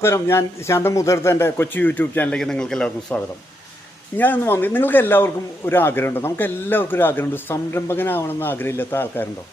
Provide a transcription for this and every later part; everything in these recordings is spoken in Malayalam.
നമസ്കാരം ഞാൻ ശാന്തം മുതിർത്ത കൊച്ചു യൂട്യൂബ് ചാനലിലേക്ക് നിങ്ങൾക്ക് എല്ലാവർക്കും സ്വാഗതം. ഞാനൊന്ന് വന്നു നിങ്ങൾക്ക് എല്ലാവർക്കും ഒരു ആഗ്രഹമുണ്ട് നമുക്ക് എല്ലാവർക്കും ഒരു ആഗ്രഹമുണ്ട് സംരംഭകനാവണമെന്ന് ആഗ്രഹമില്ലാത്ത ആൾക്കാരുണ്ടോ?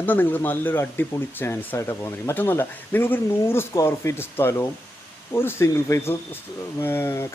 എന്നാൽ നിങ്ങൾക്ക് നല്ലൊരു അടിപൊളി ചാൻസ് ആയിട്ടാണ് പോകുന്നത്? മറ്റൊന്നുമല്ല നിങ്ങൾക്കൊരു നൂറ് സ്ക്വയർ ഫീറ്റ് സ്ഥലവും ഒരു സിംഗിൾ ഫേസ്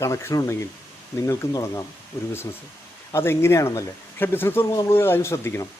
കണക്ഷനും ഉണ്ടെങ്കിൽ നിങ്ങൾക്കും തുടങ്ങാം ഒരു ബിസിനസ് അതെങ്ങനെയാണെന്നല്ലേ? പക്ഷേ ബിസിനസ് തുടങ്ങുമ്പോൾ നമ്മൾ ഒരു കാര്യം ശ്രദ്ധിക്കണം.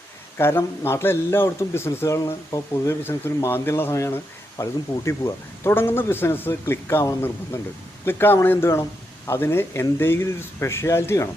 കാരണം നാട്ടിലെല്ലായിടത്തും ബിസിനസ്സുകളാണ് ഇപ്പോൾ പൊതുവെ ബിസിനസ്സിന് മാന്തിയുള്ള സമയമാണ്. പലതും പൂട്ടി പോവുക തുടങ്ങുന്ന ബിസിനസ് ക്ലിക്കാവണം നിർബന്ധമുണ്ട്. ക്ലിക്കാവണേ എന്ത് വേണം? അതിന് എന്തെങ്കിലും ഒരു സ്പെഷ്യാലിറ്റി വേണം.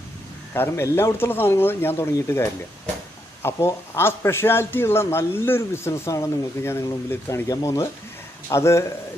കാരണം എല്ലായിടത്തുള്ള സാധനങ്ങൾ ഞാൻ തുടങ്ങിയിട്ട് കാര്യമില്ല. അപ്പോൾ ആ സ്പെഷ്യാലിറ്റി ഉള്ള നല്ലൊരു ബിസിനസ്സാണ് നിങ്ങൾക്ക് ഞാൻ നിങ്ങളുടെ മുമ്പിൽ കാണിക്കാൻ പോകുന്നത്. അത്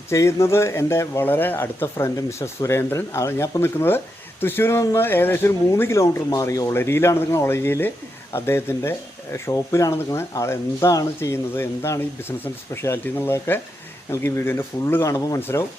ചെയ്യുന്നത് എന്റെ വളരെ അടുത്ത ഫ്രണ്ട് മിസ്റ്റർ സുരേന്ദ്രൻ ഞാൻ ഇപ്പോൾ നിൽക്കുന്നത് തൃശ്ശൂരിൽ നിന്ന് ഏകദേശം ഒരു മൂന്ന് കിലോമീറ്റർ മാറി. ഒളരിയിലാണ് നിൽക്കുന്നത്. ഒളരിയിൽ അദ്ദേഹത്തിന്റെ ഷോപ്പിലാണ് നിൽക്കുന്നത്. ആൾ എന്താണ് ചെയ്യുന്നത്? എന്താണ് ഈ ബിസിനസ്സിന്റെ സ്പെഷ്യാലിറ്റി എന്നുള്ളതൊക്കെ നിങ്ങൾക്ക് ഈ വീഡിയോന്റെ ഫുള്ള് കാണുമ്പോൾ മനസ്സിലാവും.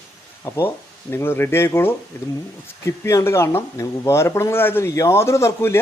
അപ്പോൾ നിങ്ങൾ റെഡി ആയിക്കോളൂ. ഇത് സ്കിപ്പ് ചെയ്യാണ്ട് കാണണം. നിങ്ങൾക്ക് ഉപകാരപ്പെടുന്ന കാര്യത്തിൽ യാതൊരു തർക്കമില്ല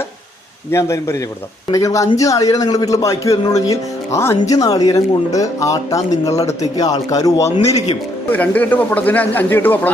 ഞാൻ എന്തായാലും പരിചയപ്പെടുത്താം. അല്ലെങ്കിൽ നമുക്ക് അഞ്ച് നാളികേരം നിങ്ങൾ വീട്ടിൽ ബാക്കി വരുന്നുണ്ടെങ്കിൽ ആ അഞ്ച് നാളികേരം കൊണ്ട് ആട്ടാൻ നിങ്ങളുടെ അടുത്തേക്ക് ആൾക്കാർ വന്നിരിക്കും. രണ്ട് കെട്ട് പപ്പടത്തിന് അഞ്ച് കെട്ട് പപ്പടം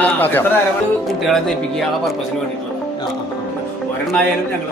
കുട്ടികളെ തെപ്പിക്കുക? ആ പർപ്പസിന് ഒരെണ്ണായാലും ഞങ്ങൾ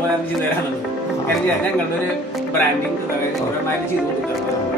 ഞങ്ങളുടെ ഒരു ബ്രാൻഡിങ് ഒരെണ്ണായാലും ചെയ്തു കൊടുക്കുക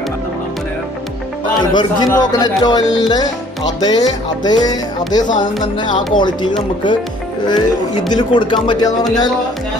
വെർജിൻ കോക്കനട്ട് ഓയിലിന്റെ അതേ അതേ അതേ സാധനം തന്നെ ആ ക്വാളിറ്റിയിൽ നമുക്ക് ഇതിൽ കൊടുക്കാൻ പറ്റുക പറഞ്ഞാൽ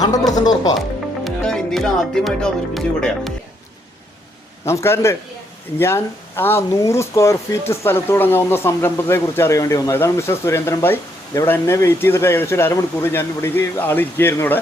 ഹൺഡ്രഡ് പെർസെന്റ് ഉറപ്പാണ് ഇന്ത്യയിൽ ആദ്യമായിട്ട് അവതരിപ്പിച്ച ഇവിടെയാണ് നമസ്കാരം ഞാൻ ആ നൂറ് സ്ക്വയർ ഫീറ്റ് സ്ഥലത്ത് തുടങ്ങാവുന്ന സംരംഭത്തെ കുറിച്ച് അറിയാൻ വേണ്ടി വന്നത് ഇതാണ് മിസ്റ്റർ സുരേന്ദ്രൻ ഭായ്. ഇവിടെ എന്നെ വെയിറ്റ് ചെയ്തിട്ട് ഏകദേശം ഒരു അരമണിക്കൂർ ഞാൻ ഇവിടെ ആളിരിക്കുകയായിരുന്നു ഇവിടെ.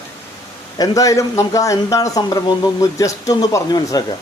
എന്തായാലും നമുക്ക് ആ എന്താണ് സംരംഭം എന്നൊന്ന് ജസ്റ്റ് ഒന്ന് പറഞ്ഞു മനസ്സിലാക്കുക.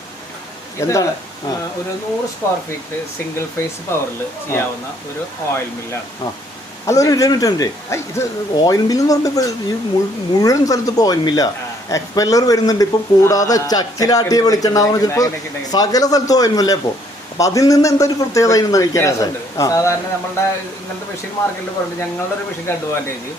എന്താണ്? ഒരു നൂറ് സ്ക്വയർ ഫീറ്റ് സിംഗിൾ ഫേസ് പവറിൽ ചെയ്യാവുന്ന ഒരു ഓയിൽ മില്ലാണ് അല്ല ഒരു മിനിറ്റ് ഉണ്ട് ഇത് ഓയിൽ മില്ല് എന്ന് പറഞ്ഞപ്പോൾ ഈ മുഴുവൻ സ്ഥലത്ത് ഇപ്പോൾ ഓയിൽ മില്ല എക്സ്പെല്ലർ വരുന്നുണ്ട്. ഇപ്പം കൂടാതെ ചക്കിലാട്ടിയ വെളിച്ചെണ്ണ ചിലപ്പോൾ സകല സ്ഥലത്തും ഓയിൽ മില്ല ഇപ്പോൾ അപ്പൊ അതിൽ നിന്ന് എന്തൊരു പ്രത്യേകത സാധാരണ നമ്മളുടെ ഇങ്ങനത്തെ മെഷീൻ മാർക്കറ്റിൽ പറഞ്ഞിട്ട് ഞങ്ങളുടെ ഒരു മെഷീന്റെ അഡ്വാന്റേജ്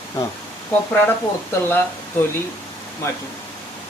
കൊപ്രയുടെ പുറത്തുള്ള തൊലി മാറ്റും.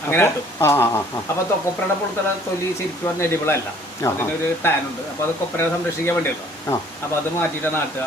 അങ്ങനെ ആ ആ ആ അപ്പൊ തൊ- കൊപ്രയുടെ പുറത്തുള്ള തൊലി ശരിക്കും പറഞ്ഞ എഡിബിൾ അല്ല. അതിനൊരു ടാൻ ഉണ്ട്. അപ്പൊ അത് കൊപ്രയെ സംരക്ഷിക്കാൻ വേണ്ടിയിട്ടോ ആ. അപ്പൊ അത് മാറ്റിയിട്ടാണ് നാട്ടുക.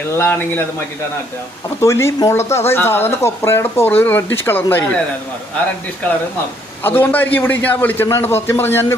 എള്ളാണെങ്കിൽ അത് മാറ്റിയിട്ടാണ് നാട്ടുക. അപ്പോൾ തൊലി മുകളിലത്തെ അതായത് സാധാരണ കൊപ്രയുടെ പുറകെ റെഡിഷ് അതെ അതെ അത് മാറും. ആ റെഡിഷ് കളർ മാറും. അതുകൊണ്ടായിരിക്കും ഇവിടെ ഞാൻ വെളിച്ചെണ്ണ സത്യം പറഞ്ഞാൽ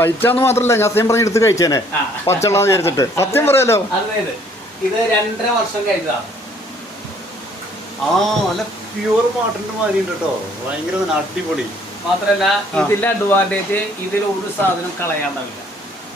വൈറ്റാന്ന് മാത്രമല്ല ഞാൻ സത്യം പറഞ്ഞ് എടുത്ത് കഴിച്ചേനെ. ആ. പച്ചവെള്ളം വിചാരിച്ചിട്ട്. സത്യം പറയാലോ അതായത് ഇത് രണ്ടര വർഷം കഴിഞ്ഞതാണ് ആ നല്ല പ്യൂർ മാട്ടിന്റെ മാതിരി ഉണ്ട് കേട്ടോ ഭയങ്കര അടിപൊളി. മാത്രല്ല ഇതിന്റെ അഡ്വാന്റേജ് ഇതിൽ ഒരു സാധനം കളയാണ്ടാവില്ല.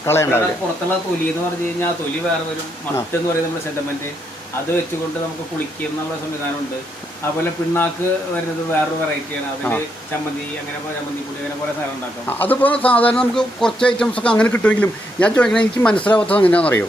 കളയണ്ടാവില്ല. പുറത്തുള്ള തൊലി എന്ന് പറഞ്ഞു കഴിഞ്ഞാൽ തൊലി വേറെ വരും. മത്ത് എന്ന് പറയുന്നത് നമ്മുടെ സെന്റമെന്റ് അത് വെച്ചുകൊണ്ട് നമുക്ക് കുളിക്കുക എന്നുള്ള സംവിധാനമുണ്ട്. അതുപോലെ പിണ്ണാക്ക് വരുന്നത് വേറൊരു വെറൈറ്റിയാണ് അതിൽ ചമ്മന്തി അങ്ങനെ ചമ്മന്തി പൊടി അങ്ങനെ കുറെ സാധനം ഉണ്ടാക്കാം. അതുപോലെ സാധാരണ നമുക്ക് കുറച്ച് ഐറ്റംസ് ഒക്കെ അങ്ങനെ കിട്ടുമെങ്കിലും ഞാൻ ചോദിക്കണേ എനിക്ക് മനസ്സിലാവാത്തത് എങ്ങനെയാണെന്നറിയോ?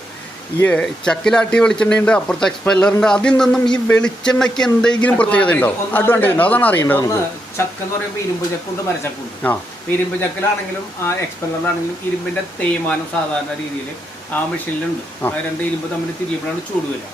ഈ ചക്കിലാട്ടി വെളിച്ചെണ്ണയുണ്ട് അപ്പുറത്തെ എക്സ്പെല്ലറുണ്ട് അതിൽ നിന്നും ഈ വെളിച്ചെണ്ണയ്ക്ക് എന്തെങ്കിലും പ്രത്യേകത ഉണ്ടോ? അഡ്വാന്റേജ് ഉണ്ടോ? അതാണ് അറിയേണ്ടത് നമുക്ക്. ചക്ക എന്ന് പറയുമ്പോൾ ഇരുമ്പ് ചക്കുണ്ട് മരച്ചക്കുണ്ട്. ആ. ഇരുമ്പ് ചക്കിലാണെങ്കിലും ആ എക്സ്പെല്ലറിലാണെങ്കിലും ഇരുമ്പിന്റെ തേയ്മാനം സാധാരണ രീതിയിൽ ആ മെഷീനിലുണ്ട് രണ്ട് ഇരുമ്പ് തമ്മിൽ തിരിയുമ്പോഴാണ് ചൂട് വരിക.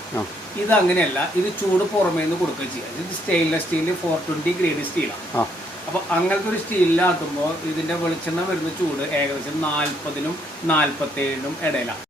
ഇത് അങ്ങനെയല്ല ഇത് ചൂട് പുറമേ നിന്ന് കൊടുക്കുകയും ചെയ്യുക ഇത് stainless steel four twenty grade സ്റ്റീലാണ് അപ്പൊ അങ്ങനത്തെ ഒരു സ്റ്റീലിലാട്ടുമ്പോൾ ഇതിന്റെ വെളിച്ചെണ്ണ വരുന്ന ചൂട് ഏകദേശം നാൽപ്പതിനും നാൽപ്പത്തേഴിനും ഇടയിലാണ്.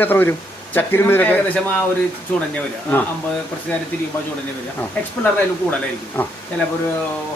എത്ര വരും? ചക്കിലും ഏകദേശം ആ ഒരു ചൂടന്നെ വരിക അമ്പത് കുറച്ച് നേരം തിരിയുമ്പോൾ ചൂടന്നെ വരിക എക്സ്പെല്ലറിനായാലും കൂടുതലായിരിക്കും. ചിലപ്പോൾ ഒരു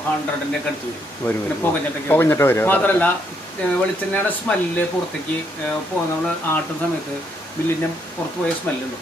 ഹൺഡ്രഡിന്റെ ഒക്കെ അടുത്ത് വരും. പിന്നെ പുകഞ്ഞിട്ടൊക്കെ മാത്രല്ല വെളിച്ചെണ്ണയുടെ സ്മെല്ല് പുറത്തേക്ക് നമ്മൾ ആട്ടുന്ന സമയത്ത് ബില്ലിന്റെ പുറത്ത് പോയ സ്മെല്ലുണ്ട്.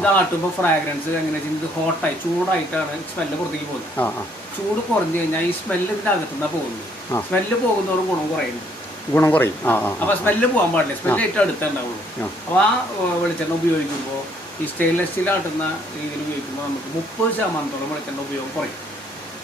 ഇത് ആട്ടുമ്പോൾ ഫ്രാഗ്രൻസ് എങ്ങനെ ഇത് ഹോട്ടായി ചൂടായിട്ടാണ് സ്മെല്ല് പുറത്തേക്ക് പോകുന്നത്. ചൂട് കുറഞ്ഞു കഴിഞ്ഞാൽ ഈ സ്മെല്ല് ഇതിന്റെ അകത്തുനിന്നാണ് പോകുന്നത് സ്മെല്ല് പോകുന്നവർ ഗുണം കുറയുന്നു. ഗുണം കുറയും. ആ ആ അപ്പൊ സ്മെല്ല് പോകാൻ പാടില്ല. സ്മെല്ല് ഏറ്റവും അടുത്തുണ്ടാവുള്ളൂ അപ്പോൾ ആ. അപ്പൊ ആ വെളിച്ചെണ്ണ ഉപയോഗിക്കുമ്പോൾ ഈ സ്റ്റെയിൻലെസ് സ്റ്റീൽ ആട്ടുന്ന രീതിയിൽ ഉപയോഗിക്കുമ്പോൾ നമുക്ക് മുപ്പത് ശതമാനത്തോളം വെളിച്ചെണ്ണ ഉപയോഗം കുറയും.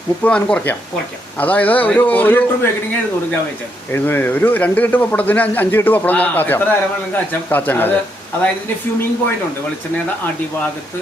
മുപ്പത് മാനം കുറയ്ക്കാം. കുറയ്ക്കാം. അതായത് ഒരു ഒരു ലിറ്റർ ഉപയോഗിക്കണമെങ്കിൽ എഴുന്നൂറ് ഗ്രാം വെച്ചാൽ എഴുന്നൂറ് ഒരു രണ്ട് കെട്ട് പപ്പടത്തിന് അഞ്ച് കെട്ട് പപ്പടം കാച്ചാം. നേരം കാച്ചാം. കാച്ചാം അത് അതായത് ഇതിന്റെ ഫ്യൂമിംഗ് പോയിന്റ് ഉണ്ട്. വെളിച്ചെണ്ണയുടെ അടിഭാഗത്ത്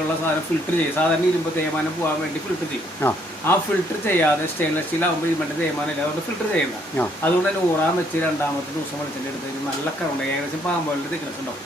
ഉള്ള സാധനം ഫിൽറ്റർ ചെയ്യും സാധാരണ ഇരുമ്പ് തേയ്മാനം പോകാൻ വേണ്ടി ഫിൽറ്റർ ചെയ്യും. ആ. ഫിൽട്ടർ ഫിൽറ്റർ ചെയ്യാതെ സ്റ്റെയിൻലെസ് സ്റ്റീൽ ആകുമ്പോൾ ഇരുമ്പിന്റെ തേയ്മാനം ഇല്ല. അതുകൊണ്ട് ഫിൽറ്റർ ചെയ്യണ്ട. അതുകൊണ്ട് തന്നെ ഊറാൻ വെച്ച് രണ്ടാമത്തെ ദിവസം വെളിച്ചെണ്ണ എടുത്ത് നല്ല കറുണ്ട്. ഏകദേശം പാമ്പോലിന്റെ തിക്നസ് ഉണ്ടാവും.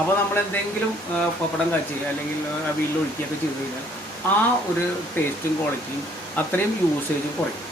അപ്പൊ നമ്മൾ എന്തെങ്കിലും പപ്പടം കാച്ചി അല്ലെങ്കിൽ വീട്ടിൽ ഒഴുക്കിയൊക്കെ ചെയ്ത് കഴിഞ്ഞാൽ ആ ഒരു ടേസ്റ്റും ക്വാളിറ്റിയും അത്രയും യൂസേജും കുറയും.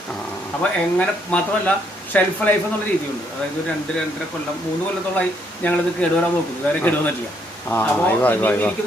അപ്പോൾ എങ്ങനെ മാത്രമല്ല ഷെൽഫ് ലൈഫ് എന്നുള്ള രീതിയുണ്ട്. അതായത് രണ്ട് രണ്ടര കൊല്ലം മൂന്ന് കൊല്ലത്തോളമായി ഞങ്ങളിത് കേടുവരാൻ നോക്കുന്നു. വേറെ കേടുവന്നില്ല അപ്പോൾ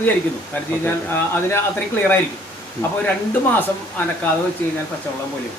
വിചാരിക്കുന്നു. കാരണം കഴിഞ്ഞാൽ അതിന് അത്രയും ക്ലിയർ ആയിരിക്കും. അപ്പോൾ രണ്ട് മാസം അനക്കാതെ വെച്ച് കഴിഞ്ഞാൽ പച്ചവെള്ളം പോലെ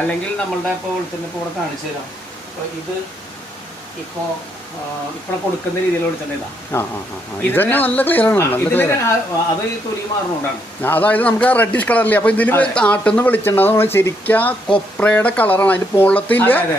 അല്ലെങ്കിൽ നമ്മളുടെ ഇപ്പോൾ വെളിച്ചെണ്ണ ഇപ്പോൾ ഇവിടെ കാണിച്ചു തരാം. ഇപ്പോൾ ഇത് ഇപ്പോൾ ഇപ്പോൾ കൊടുക്കുന്ന ഇതാ. ഇത് തന്നെ നല്ല ക്ലിയർ ആണ് നല്ല ഇതിൽ അത് ഈ തൊലി മാറുന്നതുകൊണ്ടാണ് അതായത് നമുക്ക് ആ റെഡിഷ് കളറില്ലേ അപ്പൊ ഇതിൽ ആട്ടുന്ന വെളിച്ചെണ്ണ നമ്മൾ ശരിക്കും ആ കൊപ്രയുടെ കളറാണ് അതിന്റെ അതെ അതെ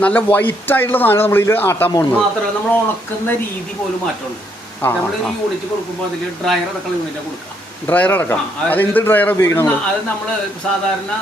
നല്ല വൈറ്റ് ആയിട്ടുള്ള സാധനം നമ്മൾ ഇതിൽ ആട്ടാൻ പോകുന്നത് മാത്രമല്ല നമ്മൾ ഉണക്കുന്ന രീതി പോലും മാറ്റമുണ്ട് ആ, നമ്മൾ യൂണിറ്റ് കൊടുക്കുമ്പോൾ അതിൽ ഡ്രയർ അടക്കം യൂണിറ്റാണ് കൊടുക്കാം. ഡ്രയർ അടക്കം. അത് എന്ത് ഡ്രയർ ഉപയോഗിക്കണം അത് നമ്മൾ സാധാരണ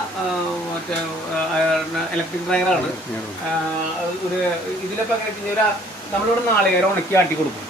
മറ്റേ ഇലക്ട്രിക് ഡ്രയറാണ് ഒരു ഇതിലൊക്കെ അങ്ങനെ വെച്ച് കഴിഞ്ഞാൽ ഒരു നമ്മളിവിടെ നാളികേരം ഉണക്കി ആട്ടി കൊടുക്കും.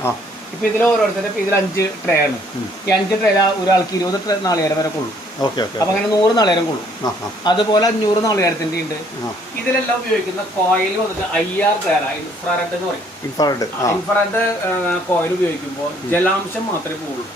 ഇപ്പൊ ഇതിൽ ഓരോരുത്തരുടെ ഇതിൽ അഞ്ച് ട്രേ ആണ്. ഈ അഞ്ച് ട്രേ ഒരാൾക്ക് ഇരുപത് ട്രേ നാളികേരം വരെ കൊള്ളും. അപ്പൊ അങ്ങനെ നൂറ് നാളികേരം കൊള്ളും. അതുപോലെ അഞ്ഞൂറ് നാളികേരത്തിന്റെ ഉണ്ട്. ഇതിലെല്ലാം ഉപയോഗിക്കുന്ന കോയിൽ വന്നിട്ട് ഐ ആർ ഡ്രയർ ഇൻഫ്രാറെഡ് എന്ന് പറയും. ഇൻഫ്രാറെഡ് ഇൻഫ്രാറെഡ് കോയിൽ ഉപയോഗിക്കുമ്പോൾ ജലാംശം മാത്രമേ പോകുള്ളൂ.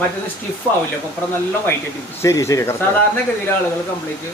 മറ്റേത് സ്റ്റിഫ് ആവില്ല കൊപ്ര നല്ല വൈറ്റ് ആയിട്ട് ശരി ശരി സാധാരണ സാധാരണഗതിയിൽ ആളുകൾ കംപ്ലീറ്റ്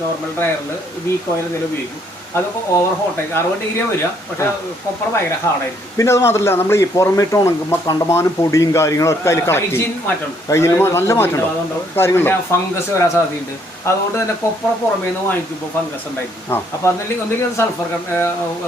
നോർമൽ ഡ്രയറിൽ വീക്ക് ഓയിൽ എന്തെങ്കിലും ഉപയോഗിക്കും. അതൊക്കെ ഓവർ ഹോട്ടായിരിക്കും അറുപത് ഡിഗ്രി വരിക പക്ഷെ കൊപ്ര ഭയങ്കര ഹാർഡായിരിക്കും പിന്നെ അത് മാത്രമല്ല നമ്മൾ ഈ പുറമേട്ട് ഉണങ്ങുമ്പോൾ കണ്ടമാനം പൊടിയും കാര്യങ്ങളും ഒക്കെ അതിൽ കളക്ട് ചെയ്യും. ഹൈജീൻ മാറ്റമുണ്ട് ഹൈജീൻ മാ- അതായത് നല്ല മാറ്റം അതുകൊണ്ടാവും. ഫംഗസ് വരാൻ സാധ്യതയുണ്ട്. അതുകൊണ്ട് തന്നെ കൊപ്ര പുറമേ നിന്ന് വാങ്ങിക്കുമ്പോൾ ഫംഗസ് ഉണ്ടായിരിക്കും. അപ്പൊ അതിൽ ഒന്നിലും സൾഫർ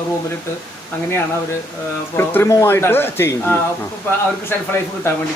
റൂമിലിട്ട് അങ്ങനെയാണ് അവർ കൃത്രിമമായിട്ട് അവർക്ക് സെൽഫ് ലൈഫ് കിട്ടാൻ വേണ്ടി.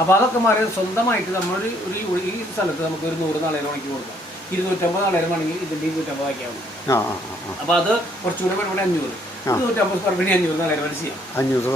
അപ്പൊ അതൊക്കെ മാറി സ്വന്തമായിട്ട് നമ്മൾ ഒരു ഈ സ്ഥലത്ത് നമുക്ക് ഒരു നൂറ് നാളേരം മണിക്ക് കൊടുക്കാം. ഇരുന്നൂറ്റമ്പത് നാളേരം വേണമെങ്കിൽ ഇതിന്റെ ഇരുന്നൂറ്റമ്പത് ആക്കിയാൽ മതി ആ ആ ആ ആ. അപ്പൊ അത് കുറച്ചുകൂടെ വേണമെങ്കിൽ അഞ്ഞൂറ്. ഇരുന്നൂറ്റമ്പത് സ്ക്വയർ ഫീറ്റ് അഞ്ഞൂറ് നാളേരം വരെ ചെയ്യാം.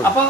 അപ്പൊ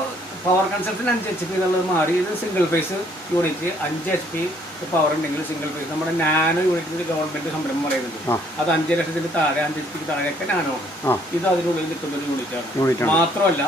പവർ കൺസെപ്റ്റിന് അഞ്ച് എച്ച് പി എന്നുള്ളത് മാറി ഇത് സിംഗിൾ ഫേസ് യൂണിറ്റ് അഞ്ച് എച്ച് പി പവർ ഉണ്ടെങ്കിൽ സിംഗിൾ ഫേസ് നമ്മുടെ നാനോ യൂണിറ്റിൽ ഗവൺമെന്റ് സംരംഭം പറയുന്നുണ്ട് അത് അഞ്ച് ലക്ഷത്തിന് താഴെ അഞ്ച് ലക്ഷത്തിന് താഴെയൊക്കെ നാനോ ആണ്. ഇത് അതിനുള്ളിൽ നിൽക്കുന്ന ഒരു യൂണിറ്റാണ് മാത്രമല്ല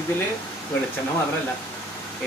ഇതിൽ വെളിച്ചെണ്ണ മാത്രമല്ല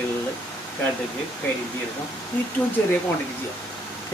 എള്ള് കടുക് കരിഞ്ചീരകം ഏറ്റവും ചെറിയ ക്വാണ്ടിറ്റി ചെയ്യാം.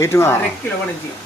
ഏറ്റവും അര കിലോ വേണം ചെയ്യാം.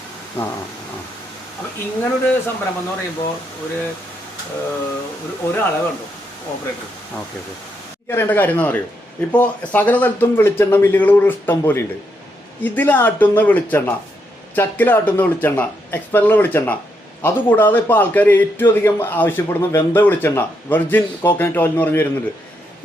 അപ്പം ഇങ്ങനൊരു സംരംഭം എന്ന് പറയുമ്പോൾ ഒരു ഒരു ഒരാളെ വേണ്ടു ഓപ്പറേറ്റർ ഓക്കെ ഓക്കെ. എനിക്കറിയേണ്ട കാര്യം എന്താ അറിയോ? ഇപ്പോൾ സകല സ്ഥലത്തും വെളിച്ചെണ്ണ മില്ലുകൾ ഇഷ്ടം പോലെയുണ്ട് ഇതിലാട്ടുന്ന വെളിച്ചെണ്ണ ചക്കിലാട്ടുന്ന വെളിച്ചെണ്ണ എക്സ്പെറിലെ വെളിച്ചെണ്ണ. അതുകൂടാതെ ഇപ്പോൾ ആൾക്കാർ ഏറ്റവും അധികം ആവശ്യപ്പെടുന്ന വെന്ത വെളിച്ചെണ്ണ വെർജിൻ കോക്കനട്ട് ഓയിൽ എന്ന് പറഞ്ഞ് വരുന്നുണ്ട്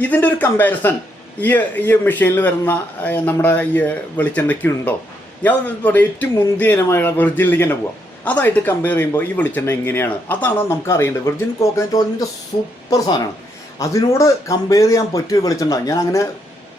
ഇതിന്റെ ഒരു കമ്പാരിസൺ ഈ ഈ മെഷീനിൽ വരുന്ന നമ്മുടെ ഈ വെളിച്ചെണ്ണയ്ക്ക് ഉണ്ടോ? ഞാൻ ഏറ്റവും മുന്തിയനമായ വെർജിനിലേക്ക് തന്നെ പോവാം. അതായിട്ട് കമ്പയർ ചെയ്യുമ്പോൾ ഈ വെളിച്ചെണ്ണ എങ്ങനെയാണ്? അതാണ് നമുക്ക് അറിയേണ്ടത്. വെർജിൻ കോക്കനട്ട് ഓയിലിന്റെ സൂപ്പർ സാധനമാണ്. അതിനോട് കമ്പയർ ചെയ്യാൻ പറ്റിയ വെളിച്ചെണ്ണ. ഞാൻ അങ്ങനെ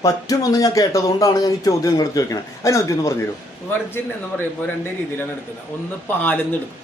പറ്റുമെന്ന് ഞാൻ കേട്ടതുകൊണ്ടാണ് ഞാൻ ഈ ചോദ്യം നിങ്ങളടുത്ത് ചോദിക്കുന്നത് അതിനെ പറ്റി ഒന്ന് പറഞ്ഞു വെർജിൻ എന്ന് പറയുമ്പോൾ രണ്ട് രീതിയിലാണ് എടുക്കുന്നത്. ഒന്ന് പാലിൽ നിന്ന് എടുക്കും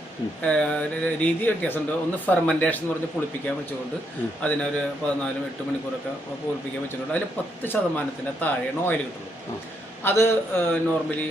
രീതി രീതി വ്യത്യാസമുണ്ട്. ഒന്ന് ഫെർമെന്റേഷൻ എന്ന് പറഞ്ഞ് പുളിപ്പിക്കാൻ വെച്ചുകൊണ്ട് അതിനൊരു പതിനാലും എട്ട് മണിക്കൂറൊക്കെ പുളിപ്പിക്കാൻ വെച്ചിട്ടുണ്ട് അതിൽ പത്ത് ശതമാനത്തിന്റെ താഴെയാണ് ഓയിൽ കിട്ടുള്ളൂ അത് നോർമലി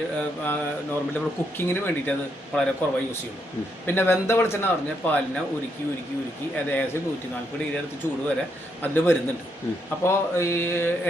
നോർമലി നമ്മൾ കുക്കിങ്ങിന് വേണ്ടിയിട്ട് അത് വളരെ കുറവായി യൂസ് ചെയ്യുന്നു പിന്നെ വെന്ത വെളിച്ചെണ്ണ പറഞ്ഞാൽ പാലിനെ ഉരുക്കി ഉരുക്കി ഉരുക്കി അത് ഏകദേശം നൂറ്റി നാൽപ്പത് ഡിഗ്രി അടുത്ത് ചൂട് വരെ അതിൽ വരുന്നുണ്ട്. അപ്പോൾ ഈ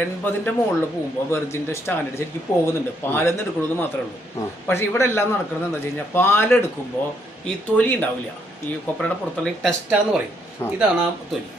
എൺപതിന്റെ മുകളിൽ പോകുമ്പോൾ വെർജിന്റെ സ്റ്റാൻഡേർഡ് ശരിക്കും പോകുന്നുണ്ട്. പാലെന്ന് എടുക്കണമെന്ന് മാത്രമേ ഉള്ളൂ. പക്ഷേ ഇവിടെ എല്ലാം നടക്കുന്നത് എന്താ വെച്ച് കഴിഞ്ഞാൽ പാലെടുക്കുമ്പോൾ ഈ തൊലി ഉണ്ടാവില്ല. ഈ കൊപ്രയുടെ പുറത്തുള്ള ഈ ടെസ്റ്റാന്ന് പറയും. ഇതാണ് ആ തൊലി.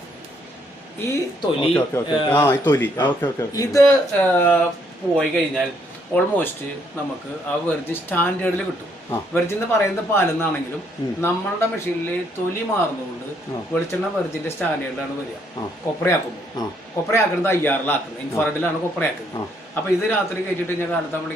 ഈ തൊലി ഇത് പോയി കഴിഞ്ഞാൽ ഓൾമോസ്റ്റ് നമുക്ക് ആ വെർജിൻ സ്റ്റാൻഡേർഡിൽ കിട്ടും. വെർജിൻ എന്ന് പറയുന്നത് പാലെന്നാണെങ്കിലും നമ്മളുടെ മെഷീനിൽ തൊലി മാറുന്നതുകൊണ്ട് വെളിച്ചെണ്ണ വെർജിന്റെ സ്റ്റാൻഡേർഡിലാണ് വരിക. കൊപ്രയാക്കുമ്പോൾ. കൊപ്രയാക്കുന്നത് അയ്യാറിലാക്കുന്നത്. ഇൻഫ്രാറെഡിലാണ് കൊപ്രയാക്കുന്നത്. അപ്പൊ ഇത് രാത്രി കയറ്റിട്ട് ഞാൻ നമ്മൾ മണി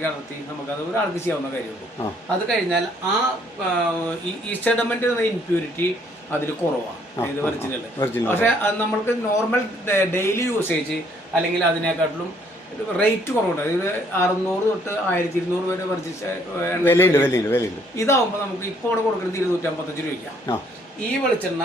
നമുക്ക് അത് ഒരാൾക്ക് ചെയ്യാവുന്ന കാര്യമുള്ളൂ. അത് കഴിഞ്ഞാൽ ആ ഈ സെഡമെന്റ് എന്ന ഇൻപ്യൂരിറ്റി അതിൽ കുറവാണ്. ഇത് പക്ഷെ നമ്മൾക്ക് നോർമൽ ഡെയിലി യൂസേജ് അല്ലെങ്കിൽ അതിനെക്കാട്ടിലും റേറ്റ് കുറവുണ്ട്. ഇതിൽ അറുന്നൂറ് തൊട്ട് ആയിരത്തി ഇരുന്നൂറ് വരെ വർദ്ധിച്ച ഇതാവുമ്പോൾ നമുക്ക് ഇപ്പോൾ ഇവിടെ കൊടുക്കുന്നത് ഇരുന്നൂറ്റി അമ്പത്തഞ്ച് രൂപയ്ക്കാണ് ഈ വെളിച്ചെണ്ണ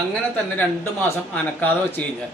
അങ്ങനെ തന്നെ രണ്ട് മാസം അനക്കാതെ വെച്ച് കഴിഞ്ഞാൽ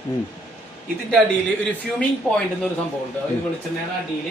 ഇതിന്റെ അടിയിൽ ഒരു ഫ്യൂമിങ് പോയിന്റ് എന്നൊരു സംഭവമുണ്ട്. ഈ വെളിച്ചെണ്ണയുടെ അടിയിൽ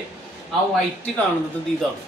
ആ വൈറ്റ് കാണുന്നത് ഇതാണ്.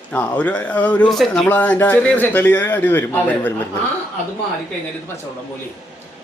അത്. മാറിക്കഴിഞ്ഞാൽ ഇത് പച്ചവെള്ളം പോലെ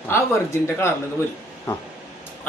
ആ വെർജിന്റെ കളറിൽ ഇത് വരും.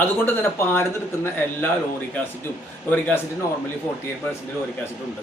അതുകൊണ്ട് തന്നെ പാരുന്നെടുക്കുന്ന എല്ലാ ലോറിക് ആസിഡും lauric acid normally forty eight percent lauric acid ഉണ്ട്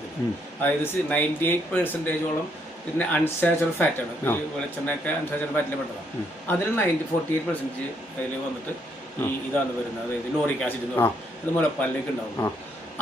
അതായത് നയന്റി എയ്റ്റ് പെർസെന്റേജോളം പിന്നെ അൺസാച്ചുറൽ ഫാറ്റാണ് വെളിച്ചെണ്ണയൊക്കെ അൺസാച്ചുറൽ ഫാറ്റിൽ പെട്ടതാണ് അതിൽ നയന്റി ഫോർട്ടി എയ്റ്റ് പെർസെന്റേജ് അതിൽ വന്നിട്ട് ഈ ഇതാണ് വരുന്നത്. അതായത് ലോറിക് ആസിഡ് എന്ന് പറയുന്നത് അത് മുലപ്പാലിലേക്ക് ഉണ്ടാവും.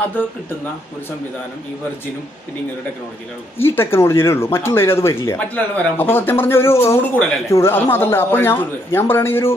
അത് കിട്ടുന്ന ഒരു സംവിധാനം ഈ വെർജിനും പിന്നെ ഇങ്ങനെ ടെക്നോളജിയിലാണ് ഈ ടെക്നോളജിയിലേ ഉള്ളൂ. മറ്റുള്ളതിൽ അത് വരില്ല. മറ്റുള്ള വരാം അപ്പൊ സത്യം പറഞ്ഞ ഒരു ചൂട് കൂടല്ലേ ചൂട്. അത് മാത്രമല്ല അപ്പൊ ഞാൻ ഞാൻ പറയുകയാണെങ്കിൽ ഒരു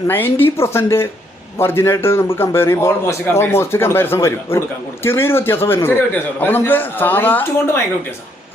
നയന്റി പെർസെന്റ് വർജിനായിട്ട് നമുക്ക് കമ്പയർ ചെയ്യുമ്പോൾ ഓൾമോസ്റ്റ് കമ്പാരിസൺ വരും. ഒരു. ചെറിയൊരു വ്യത്യാസം വരുന്നുള്ളൂ. അപ്പോൾ അപ്പൊ നമുക്ക് സാധാരണ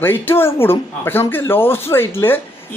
റേറ്റ് കൂടും. പക്ഷെ നമുക്ക് ലോവസ്റ്റ് റേറ്റിൽ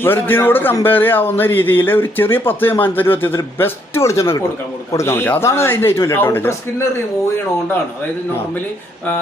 വെർജിനോട് കമ്പയർ ചെയ്യാവുന്ന രീതിയിൽ ഒരു ചെറിയ പത്ത് ശതമാനത്തിന് വ്യത്യാസത്തിൽ ബെസ്റ്റ് വെളിച്ചെണ്ണ. കൊടുക്കാൻ പറ്റും. അതാണ് അതിന്റെ ഏറ്റവും വലിയ അഡ്വാന്റേജ് സ്കിന്ന് റിമൂവ് ചെയ്യണോണ്ടാണ്. അതായത് നോർമലി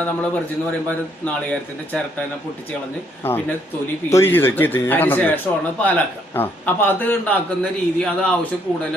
നമ്മൾ വെർജിൻ എന്ന് പറയുമ്പോൾ നാളികേരത്തിന്റെ ചിരട്ടനെ പൊട്ടിച്ച് കളഞ്ഞ് പിന്നെ തൊലി അതിന് ശേഷമാണ് പാലാക്കുക. അപ്പൊ അത് ഉണ്ടാക്കുന്ന രീതി അത് ആവശ്യം കൂടുതൽ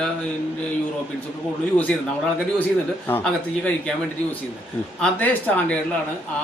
യൂറോപ്യൻസ് ഒക്കെ കൂടുതൽ യൂസ് ചെയ്യുന്നുണ്ട്. നമ്മുടെ ആൾക്കാർ യൂസ് ചെയ്യുന്നുണ്ട്. അകത്തേക്ക് കഴിക്കാൻ വേണ്ടിട്ട് യൂസ് ചെയ്യുന്നത് അതേ സ്റ്റാൻഡേർഡിലാണ് ആ,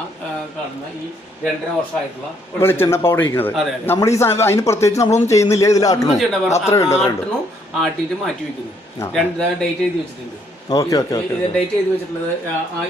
കാണുന്ന ഈ രണ്ടര വർഷമായിട്ടുള്ള വെളിച്ചെണ്ണ. പൗഡർ ഇരിക്കുന്നത്. നമ്മൾ ഈ അതിന് പ്രത്യേകിച്ച് നമ്മളൊന്നും ചെയ്യുന്നില്ല ഇതിൽ ആട്ടണം? വെറുതെ അത്രേ ആട്ടണു ആട്ടിയിട്ട് മാറ്റി വെക്കുന്നു. രണ്ട് ഡേറ്റ് എഴുതി വെച്ചിട്ടുണ്ട്. ഓക്കെ ഓക്കെ ഓക്കെ ഡേറ്റ് എഴുതി വെച്ചിട്ടുള്ളത്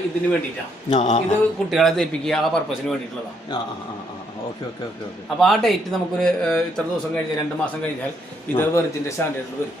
ഇതിന് വേണ്ടിയിട്ടാണ് ഇത് കുട്ടികളെ തേപ്പിക്കുക ആ പർപ്പസിന് വേണ്ടിയിട്ടുള്ളതാണ് ഓക്കെ ഓക്കെ ഓക്കെ ഓക്കെ. അപ്പൊ ആ ഡേറ്റ് നമുക്കൊരു ഇത്ര ദിവസം കഴിഞ്ഞാൽ രണ്ട് മാസം കഴിഞ്ഞാൽ ഇത് വെറുതിന്റെ സ്റ്റാൻഡേർഡിൽ വരും.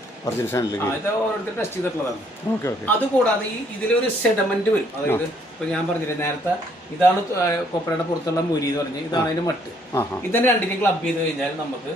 ചാനലിലേക്ക് ആ, ഇത് ഓരോരുത്തർ ടെസ്റ്റ് ചെയ്തിട്ടുള്ളതാണ്. Okay okay. അതുകൂടാതെ ഈ ഇതിലൊരു സെഡമെന്റ് വരും. അതായത് ഇപ്പൊ ഞാൻ പറഞ്ഞില്ലേ നേരത്തെ ഇതാണ് ത- ആ, കൊപ്രയുടെ പുറത്തുള്ള മുരി എന്ന് പറഞ്ഞ് ഇതാണ് അതിന്റെ മട്ട്. ആ ആ. ഇതിനെ രണ്ടിനെയും ക്ലബ് ചെയ്ത് കഴിഞ്ഞാൽ നമുക്ക്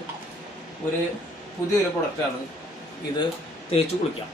ഒരു പുതിയൊരു പ്രൊഡക്റ്റാണ് ഇത് തേച്ച് കുളിക്കാം.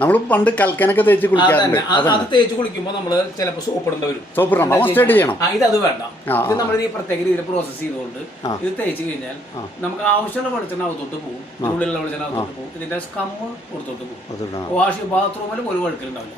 നമ്മൾ പണ്ട് കൽക്കനൊക്കെ തേച്ച് കുളിക്കാറുണ്ട്. അത് തേച്ച് കുളിക്കുമ്പോൾ നമ്മൾ ചിലപ്പോൾ സോപ്പ് ഇടേണ്ടി വരും. സോപ്പ് ഇടണം. മസ്റ്റായിട്ട് ചെയ്യണം. ഇത് അത് വേണ്ട. ഇത് നമ്മൾ ഈ പ്രത്യേക രീതിയിൽ പ്രോസസ്സ് ചെയ്തുകൊണ്ട് ഇത് തേച്ച് കഴിഞ്ഞാൽ നമുക്ക് ആവശ്യമുള്ള വെളിച്ചെണ്ണ അകത്തോട്ട് പോകും. ഉള്ളിലുള്ള വെളിച്ചെണ്ണ അകത്തോട്ട് പോകും. ഇതിന്റെ സ്കമ്മ് പുറത്തോട്ട് പോകും. വാഷ് ബാത്റൂമിൽ ഒരു വഴുക്കലുണ്ടാവില്ല.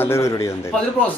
നല്ലൊരു പരിപാടി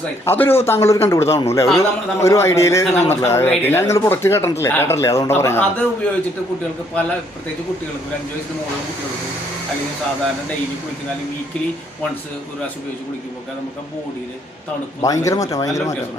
ആയി. അതൊരു താങ്കളൊരു കണ്ടുപിടുത്തമാണ് അല്ലേ? ഒരു നമ്മൾ- നമ്മൾ ഐഡിയയിൽ നമ്മൾ- നമ്മൾ നിങ്ങൾ പ്രൊഡക്റ്റ് കേട്ടിട്ടില്ലേ കേട്ടില്ലേ അതുകൊണ്ട് പറയാം അത് ഉപയോഗിച്ചിട്ട് കുട്ടികൾക്ക് പല പ്രത്യേകിച്ച് കുട്ടികൾക്ക് ഒരു അഞ്ച് വയസ്സിന് മുകളിലുള്ള കുട്ടികൾക്ക് അല്ലെങ്കിൽ സാധാരണ ഡെയിലി കുളിക്കുന്ന അല്ലെങ്കിൽ വീക്കിലി വൺസ് ഒരു പ്രാവശ്യം ഉപയോഗിച്ച് കുളിക്കുമ്പോൾ നമുക്ക് ബോഡിയിൽ തണുപ്പ് ഭയങ്കര മാറ്റം ഭയങ്കര മാറ്റം.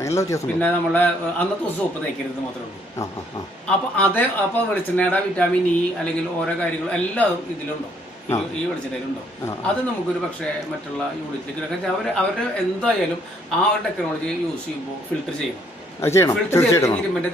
പിന്നെ നമ്മളെ അന്നത്തെ ദിവസം ഉപ്പ് തേക്കരുത് മാത്രമേ ഉള്ളൂ. അപ്പൊ അതേ അപ്പൊ വെളിച്ചെണ്ണയുടെ വിറ്റാമിൻ ഇ അല്ലെങ്കിൽ ഓരോ കാര്യങ്ങളും എല്ലാം ഇതിലുണ്ടോ ഈ- വെളിച്ചെണ്ണയിലുണ്ടോ അത് നമുക്കൊരു പക്ഷേ മറ്റുള്ള യൂണിറ്റിലേക്ക് അവർ അവരുടെ എന്തായാലും ആ ഒരു ടെക്നോളജി യൂസ് ചെയ്യുമ്പോൾ ഫിൽട്ടർ ചെയ്യണം. ഫിൽട്ടർ ചെയ്ത്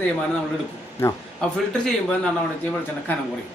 തീരുമാനം നമ്മൾ എടുക്കും ആ. ഫിൽട്ടർ ചെയ്യുമ്പോൾ എന്താണ് വെച്ചാൽ വെളിച്ചെണ്ണ കനം കുറയും.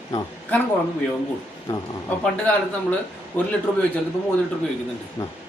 കനം കുറയുമ്പോൾ ഉപയോഗം കൂടും. ആ ആ അപ്പൊ പണ്ട് കാലത്ത് നമ്മൾ ഒരു ലിറ്റർ ഉപയോഗിച്ചാൽ ഇപ്പൊ മൂന്ന് ലിറ്റർ ഉപയോഗിക്കുന്നുണ്ട്.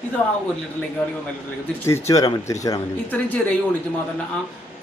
ഇത് ആ ഒരു ലിറ്ററിലേക്ക് അല്ലെങ്കിൽ ഒന്നര ലിറ്ററിലേക്ക് തിരിച്ചു വരാൻ പറ്റും തിരിച്ചു വരാൻ പറ്റും. ഇത്രയും ചെറിയ യൂണിറ്റ് മാത്രമല്ല ആ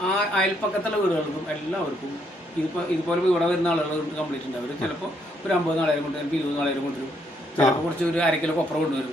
ആ അയൽപ്പക്കത്തുള്ള വീടുകൾക്കും എല്ലാവർക്കും ഇതിപ്പോ ഇതുപോലെ ഇവിടെ വരുന്ന ആളുകൾ കംപ്ലീറ്റ് ഉണ്ട്. അവർ ചിലപ്പോൾ ഒരു അമ്പത് നാളായിരം കൊണ്ടുവരും ഇരുപത് നാളായിരം കൊണ്ടുവരും. കുറച്ച് ഒരു അര കിലോ കൊണ്ടുവരും.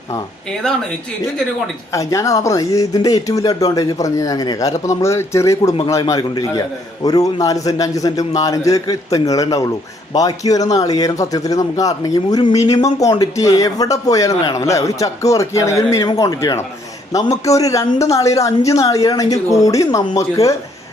ഏതാണ്? ഏറ്റവും ചെറിയ ക്വാണ്ടിറ്റി ഞാൻ അതാ പറഞ്ഞത്. ഇതിന്റെ ഏറ്റവും വലിയ അഡ്വാന്റേജ് പറഞ്ഞു ഞാൻ അങ്ങനെയാണ് കാരണം ഇപ്പൊ നമ്മൾ ചെറിയ കുടുംബങ്ങളായി മാറിക്കൊണ്ടിരിക്കുക. ഒരു നാല് സെന്റ് അഞ്ച് സെന്റും നാലഞ്ച് തെങ്ങുകളെ ഉണ്ടാവുള്ളൂ. ബാക്കി വരുന്ന നാളികേരം സത്യത്തിൽ നമുക്ക് ആട്ടണമെങ്കിൽ ഒരു മിനിമം ക്വാണ്ടിറ്റി എവിടെ പോയാലും വേണം അല്ലേ? ഒരു ചക്ക് വർക്കിയാണെങ്കിൽ മിനിമം ക്വാണ്ടിറ്റി വേണം. നമുക്ക് ഒരു രണ്ട് നാളികേരം അഞ്ച് നാളികേരാണെങ്കിൽ കൂടി നമുക്ക്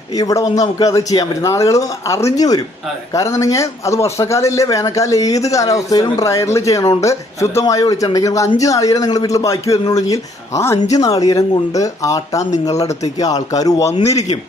ഇവിടെ വന്ന് നമുക്ക് അത് ചെയ്യാൻ പറ്റും. നാളുകൾ അറിഞ്ഞു വരും. കാരണം എന്നുണ്ടെങ്കിൽ അത് വർഷക്കാലമില്ലേ വേനൽക്കാലം ഏത് കാലാവസ്ഥയിലും ഡ്രയറിൽ ചെയ്യണോണ്ട് ശുദ്ധമായി ഒളിച്ചിട്ടുണ്ടെങ്കിൽ നമുക്ക് അഞ്ച് നാളികേരം നിങ്ങൾ വീട്ടിൽ ബാക്കി വരുന്നുണ്ടെങ്കിൽ ആ അഞ്ച് നാളികേരം കൊണ്ട് ആട്ടാൻ നിങ്ങളുടെ അടുത്തേക്ക് ആൾക്കാർ വന്നിരിക്കും.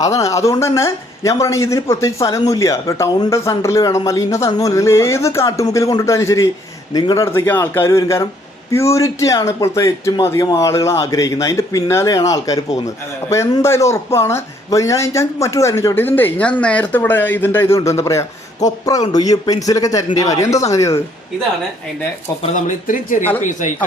അതാണ്. അതുകൊണ്ട് തന്നെ ഞാൻ പറയണേ ഇതിന് പ്രത്യേകിച്ച് സ്ഥലമൊന്നുമില്ല. ഇപ്പോൾ ടൗണിന്റെ സെന്ററിൽ വേണം അല്ലെങ്കിൽ ഇന്ന സ്ഥലമൊന്നുമില്ല. ഏത് കാട്ടുമുക്കിൽ കൊണ്ടിട്ടാലും ശരി നിങ്ങളുടെ അടുത്തേക്ക് ആൾക്കാർ വരും. കാരണം പ്യൂരിറ്റിയാണ് ഇപ്പോഴത്തെ ഏറ്റവും അധികം ആളുകൾ ആഗ്രഹിക്കുന്നത്. അതിന്റെ പിന്നാലെയാണ് ആൾക്കാർ പോകുന്നത്. അപ്പോൾ എന്തായാലും ഉറപ്പാണ്. ഇപ്പോൾ ഞാൻ ഞാൻ മറ്റൊരു കാര്യം ചോട്ടെ ഇതിന്റെ ഞാൻ നേരത്തെ ഇവിടെ ഇതിന്റെ ഇത് കൊണ്ടു. എന്താ പറയുക കൊപ്ര കണ്ടു. ഈ പെൻസിലൊക്കെ ചരണ്ടി മാതിരി. എന്താ സംഗതി അത്? ഇതാണ് അതിന്റെ കൊപ്ര. നമ്മൾ ഇത്രയും ചെറിയ പീസായി ആ,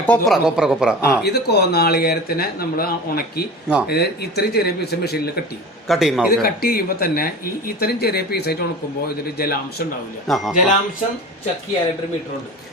കൊപ്ര കൊപ്ര കൊപ്ര. ഇത് കോ- നാളികേരത്തിനെ നമ്മൾ ഉണക്കി ഇത് ഇത്രയും ചെറിയ പീസ് മെഷീനിൽ കട്ട് ചെയ്യും. കട്ട് ചെയ്യും ഇത് കട്ട് ചെയ്യുമ്പോൾ തന്നെ ഈ ഇത്രയും ചെറിയ പീസ് ആയിട്ട് ഉണക്കുമ്പോൾ ഇതിന് ജലാംശം ഉണ്ടാവില്ല. ജലാംശം ചെക്ക് ചെയ്യാനായിട്ട് മീറ്റർ ഉണ്ട്.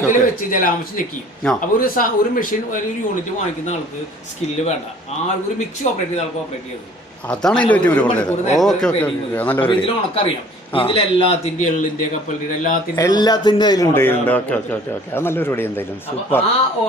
ഇതിൽ വെച്ച് ജലാംശം ചെക്ക് ചെയ്യും. അപ്പൊ ഒരു ഒരു മെഷീൻ ഒരു യൂണിറ്റ് വാങ്ങിക്കുന്ന ആൾക്ക് സ്കില്ല് വേണ്ട. ആ ഒരു മിക്സി ഓപ്പറേറ്റ് ചെയ്ത ആൾക്ക് ഓപ്പറേറ്റ് ചെയ്തത് അതാണ് ഏറ്റവും വലിയ ഓക്കെ ഓക്കെ ഓക്കെ. ഇതിൽ ഉണക്കറിയാം. ഇതിലെല്ലാത്തിന്റെ എള്ളിന്റെ കപ്പലിന്റെ എല്ലാത്തിന്റെ എല്ലാത്തിന്റെ അതിലുണ്ട് ഉണ്ട് ഓക്കെ ഓക്കെ ഓക്കെ ഓക്കെ. അത് നല്ല പരിപാടി എന്തായാലും. സൂപ്പർ. ആ ഓ,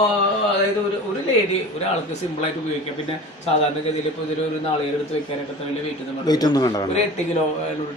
അതായത് ഒരു ഒരു ലേഡി ഒരാൾക്ക് സിമ്പിൾ ആയിട്ട് ഉപയോഗിക്കാം. പിന്നെ സാധാരണഗതിയിൽ ഇപ്പോൾ ഇതിൽ ഒരു നാളികേരം എടുത്ത് വെക്കാനൊക്കെ വെയിറ്റ് ഒന്നും വേണ്ട ഒരു എട്ട് കിലോ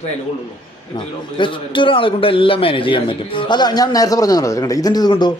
ട്രെയിൻ കൊള്ളുള്ളൂ എട്ട് കിലോ ഒമ്പത് കിലോ ഒറ്റ ഒരാളെ കൊണ്ട് എല്ലാം മാനേജ് ചെയ്യാൻ പറ്റും. അല്ല ഞാൻ നേരത്തെ പറഞ്ഞത് കണ്ടോ? ഇതിന്റെ ഇത് കൊണ്ടോ?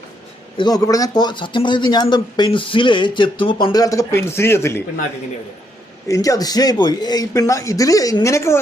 ഇത് നോക്കിയപ്പോൾ ഞാൻ സത്യം പറഞ്ഞത് ഞാൻ എന്താ പെൻസിൽ ചെത്തുമ്പോൾ പണ്ട് കാലത്തൊക്കെ പെൻസിൽ ചെത്തില്ലേ? എനിക്ക് അതിശയമായി പോയി. പിന്നെ ഇതിൽ ഇങ്ങനെയൊക്കെ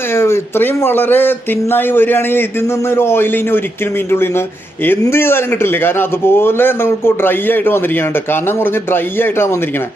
ഇത്രയും വളരെ തിന്നായി വരികയാണെങ്കിൽ ഇതിൽ നിന്ന് ഒരു ഓയിൽ ഇനി ഒരിക്കലും ഇതിന്റെ ഉള്ളിൽ നിന്ന് എന്ത് ചെയ്താലും കിട്ടില്ല? കാരണം അതുപോലെ നമുക്ക് ഡ്രൈ ആയിട്ട് വന്നിരിക്കുന്നുണ്ട്. കാരണം കുറഞ്ഞ് ഡ്രൈ ആയിട്ടാണ് വന്നിരിക്കുന്നത്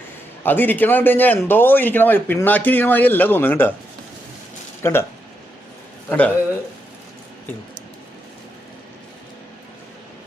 അത് ഇരിക്കണം കണ്ടു കഴിഞ്ഞാൽ എന്തോ ഇരിക്കണമായി പിണ്ണാക്കി ഇരിക്കണമായി അല്ല തോന്നുന്നു. കണ്ട? കണ്ട? കണ്ട?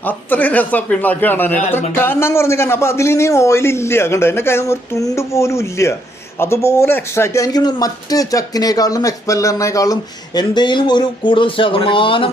അത്രയും രസം പിണ്ണാക്ക് കാണാനായിട്ട് അത്ര കണ്ണം കുറഞ്ഞ കാരണം. അപ്പൊ അതിലിനി ഓയിൽ ഇല്ല കണ്ടോ? എന്നെ കയ്യിൽ ഒരു തുണ്ട് പോലും ഇല്ല. അതുപോലെ എക്സ്ട്രാക്ട് എനിക്ക് മറ്റ് ചക്കിനേക്കാളും എക്സ്പെല്ലറിനേക്കാളും എന്തെങ്കിലും ഒരു കൂടുതൽ ശതമാനം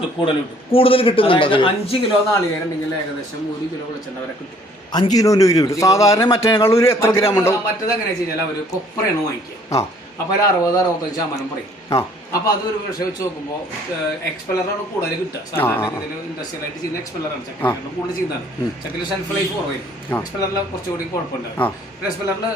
കൂടുതൽ കിട്ടുന്നുണ്ട് അഞ്ച് കിലോ നാളികേരം ഉണ്ടെങ്കിൽ ഏകദേശം ഒരു കിലോ വെളിച്ചെണ്ണ വരെ കിട്ടും. അഞ്ച് കിലോന്റെ ഒരു കിട്ടും. സാധാരണ മറ്റേക്കാളും ഒരു എത്ര ഗ്രാം ഉണ്ടാവും മറ്റേത് എങ്ങനെയാ കഴിഞ്ഞാൽ കൊപ്രയാണ് വാങ്ങിക്കുക. ആ. അപ്പൊ ഒരു അറുപത് അറുപത്തഞ്ച് ശതമാനം പറയും. അപ്പൊ അത് ഒരു പക്ഷേ വെച്ച് നോക്കുമ്പോൾ എക്സ്പെല്ലറാണ് കൂടുതൽ കിട്ടുക. സാധാരണ ഇൻഡസ്ട്രിയൽ ആയിട്ട് ചെയ്യുന്ന എക്സ്പെല്ലറാണ് ചക്കരയാണ് കൂടുതൽ ചെയ്യുന്നതാണ്. ചക്കര ഷെൽഫ് ലൈഫ് കുറവായി എക്സ്പെല്ലറിൽ കുറച്ചുകൂടി കുഴപ്പമുണ്ടാവും. പിന്നെ എക്സ്പെല്ലറിൽ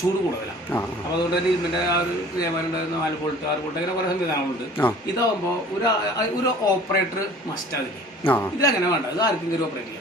ചൂട് കൂടുതലാണ്. അപ്പൊ അതുകൊണ്ട് തന്നെ ഇതിന്റെ ആ ഒരു നിയമനം ഉണ്ടായിരുന്ന നാല് വോൾട്ട് ആറ് വോൾട്ട് അങ്ങനെ കുറെ സംവിധാനങ്ങളുണ്ട്. ഇതാവുമ്പോൾ ഒരു ഒരു ഓപ്പറേറ്റർ മസ്റ്റ് അതിന്. ഇത് ഇതങ്ങനെ വേണ്ട. ഇത് ആർക്കെങ്കിലും ഓപ്പറേറ്റ് ചെയ്യാം.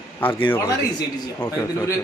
വളരെ ഈസി ആയിട്ട് ചെയ്യാം. അപ്പൊ ഇതിനൊരു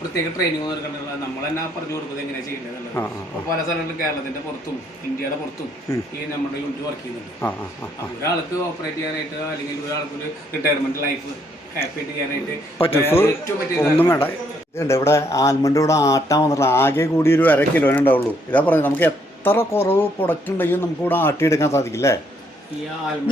പ്രത്യേക ട്രെയിനിങ് നടക്കേണ്ടത് നമ്മൾ തന്നെ പറഞ്ഞു കൊടുക്കുന്നത് എങ്ങനെയാ ചെയ്യേണ്ടത് അപ്പോൾ പല സ്ഥലങ്ങളിലും കേരളത്തിന്റെ പുറത്തും ഇന്ത്യയുടെ പുറത്തും ഈ നമ്മുടെ യൂണിറ്റ് വർക്ക് ചെയ്യുന്നുണ്ട്. ഒരാൾക്ക് ഓപ്പറേറ്റ് ചെയ്യാനായിട്ട് അല്ലെങ്കിൽ ഒരാൾക്ക് ഒരു റിട്ടയർമെന്റ് ലൈഫ് ഹാപ്പി ആയിട്ട് ചെയ്യാനായിട്ട് ഏറ്റവും പറ്റിയ ഇതുണ്ട്. ഇവിടെ ആൽമണ്ട് ഇവിടെ ആട്ടാൻ വന്നിട്ട് ആകെ കൂടി ഒരു അര കിലോനെ ഉണ്ടാവുള്ളൂ. ഇതാ പറഞ്ഞത്. നമുക്ക് എത്ര കുറവ് പ്രൊഡക്റ്റ് ഉണ്ടെങ്കിലും നമുക്ക് ഇവിടെ ആട്ടിയെടുക്കാൻ സാധിക്കില്ലേ?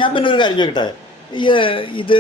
ഞാൻ പിന്നെ ഒരു കാര്യം ചോദിക്കട്ടെ? ഇത്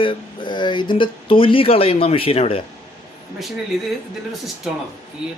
ഇതിന്റെ തൊലി കളയുന്ന മെഷീൻ എവിടെയാ? മെഷീനിൽ ഇത് ഇതിന്റെ ഒരു സിസ്റ്റമാണ്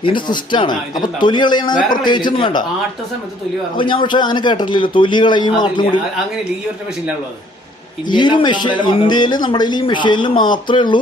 ഇതിന്റെ സിസ്റ്റാണ് അപ്പൊ തൊലി കളയുന്ന പ്രത്യേകിച്ചൊന്നും വേണ്ട. ആട്ട സമയത്ത് തൊലി അപ്പൊ ഞാൻ പക്ഷെ അങ്ങനെ കേട്ടിട്ടില്ലല്ലോ തൊലി കളയും ആട്ടിലും കൂടി. അങ്ങനെ ഈ ഒരു മെഷീൻ ഇന്ത്യയിൽ നമ്മുടെ ഈ മെഷീനിൽ മാത്രമേ ഉള്ളൂ.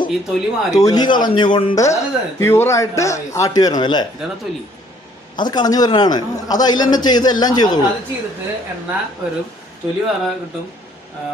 തൊലി കളഞ്ഞുകൊണ്ട് അതാണ് പ്യൂറായിട്ട് ആട്ടി വരുന്നത് അല്ലേ? തൊലി. അത് കളഞ്ഞു വരുന്നതാണ്. അത് അതിൽ തന്നെ ചെയ്ത് എല്ലാം ചെയ്തോളൂ. അത് ചെയ്തിട്ട് എണ്ണ വരും? തൊലി വേറെ കിട്ടും.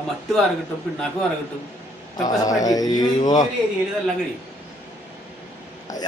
മട്ട് വേറെ കിട്ടും പിണ്ണാക്ക് വേറെ കിട്ടും. കഴിയും.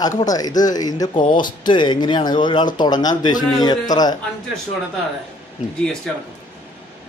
ആക്കപ്പോട്ടെ ഇത് ഇതിന്റെ കോസ്റ്റ് എങ്ങനെയാണ്? ഒരാൾ തുടങ്ങാൻ ഉദ്ദേശിക്കുന്നത് എത്ര അഞ്ച് ലക്ഷം രൂപയുടെ താഴെ ജി എസ് ടി അടക്കം.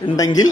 ഉണ്ടെങ്കിൽ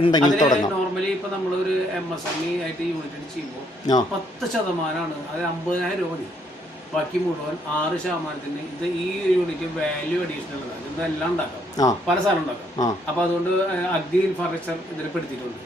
ഉണ്ടെങ്കിൽ തുടങ്ങാം. നോർമലി ഇപ്പൊ നമ്മളൊരു എം എസ് എം ഇ ആയിട്ട് യൂണിറ്റ് ചെയ്യുമ്പോൾ പത്ത് ശതമാനമാണ് അത് അമ്പതിനായിരം രൂപ മതി. ബാക്കി മുഴുവൻ ആറ് ശതമാനത്തിന് ഇത് ഈ യൂണിറ്റ് വാല്യൂ അഡീഷണൽ ഉണ്ടാകും ഇതെല്ലാം ഉണ്ടാക്കാം. പല സ്ഥലം ഉണ്ടാക്കാം. അപ്പൊ അതുകൊണ്ട് അഗ്രി ഇൻഫ്രാസ്ട്രക്ചർ ഇതിൽ പെടുത്തിയിട്ടുണ്ട്.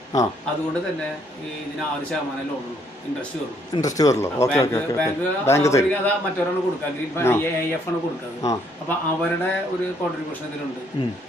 അതുകൊണ്ട് തന്നെ ഇതിന് ആറ് ശതമാനം ലോൺ ഉള്ളൂ. ഇൻട്രസ്റ്റ് വരുള്ളൂ. ഇൻട്രസ്റ്റ് വരുള്ളൂ. ഓക്കെ ഓക്കെ ഓക്കെ ബാങ്ക് മറ്റൊരാണ് കൊടുക്കുക. അഗ്രി എ എഫ് ആണ് കൊടുക്കുന്നത്. അപ്പൊ അവരുടെ ഒരു കോൺട്രിബ്യൂഷൻ ഇതിലുണ്ട്.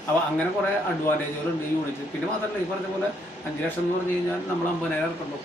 അപ്പൊ അങ്ങനെ കുറെ അഡ്വാന്റേജുകളുണ്ട് ഈ യൂണിറ്റ് പിന്നെ മാത്രമല്ല ഈ പറഞ്ഞ പോലെ അഞ്ച് ലക്ഷം എന്ന് പറഞ്ഞു കഴിഞ്ഞാൽ നമ്മൾ അമ്പതിനായിരം ഇറക്കുള്ളൂ.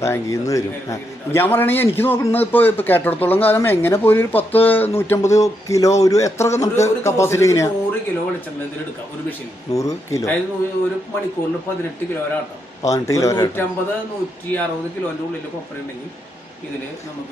ബാങ്കിൽ നിന്ന് വരും. ഞാൻ പറയണെങ്കിൽ എനിക്ക് നോക്കുന്നത് ഇപ്പോൾ ഇപ്പോൾ കേട്ടിടത്തോളം കാലം എങ്ങനെ പോലും ഒരു പത്ത് നൂറ്റമ്പത് കിലോ ഒരു എത്ര നമുക്ക് കപ്പാസിറ്റി എങ്ങനെയാ? നൂറ് കിലോ വെളിച്ചെണ്ണ ഇതിലെടുക്കാം ഒരു മെഷീൻ നൂറ് കിലോ. അതായത് ഒരു മണിക്കൂറിൽ പതിനെട്ട് കിലോ പതിനെട്ട് കിലോ നൂറ്റമ്പത് നൂറ്റി അറുപത് കിലോന്റെ ഉള്ളിൽ കൊപ്ര ഉണ്ടെങ്കിൽ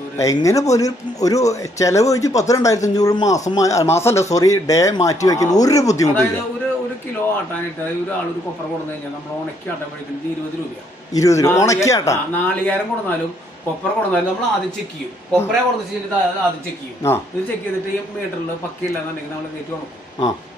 ഒരു എങ്ങനെ പോലും ഒരു- ചെലവ് വെച്ച് പത്ത് രണ്ടായിരത്തി അഞ്ഞൂറ് മാസം മാസമല്ല സോറി ഡേ മാറ്റി വയ്ക്കുന്ന ഒരു ബുദ്ധിമുട്ടില്ല ഒരു ഒരു കിലോ ആട്ടാനായിട്ട് ഒരാൾ ഒരു കൊപ്ര കൊടുത്തു കഴിഞ്ഞാൽ നമ്മൾ ഉണക്കി ആട്ടാൻ കഴിക്കുന്നത് ഇരുപത് രൂപയാണ് ഇരുപത് രൂപ. ഉണക്കിയാട്ടാ. നാളികേരം കൊടുത്താലും കൊപ്ര കൊടുത്താലും നമ്മൾ ആദ്യം ചെക്ക് ചെയ്യും. കൊപ്പറ കൊടുത്ത് കഴിഞ്ഞിട്ട് അത് ആദ്യം ചെക്ക് ചെയ്യും. ഇത് ചെക്ക് ചെയ്തിട്ട് ഈ മീറ്ററിൽ പക്കയില്ല എന്നുണ്ടെങ്കിൽ നമ്മൾ കയറ്റി ഉണക്കും.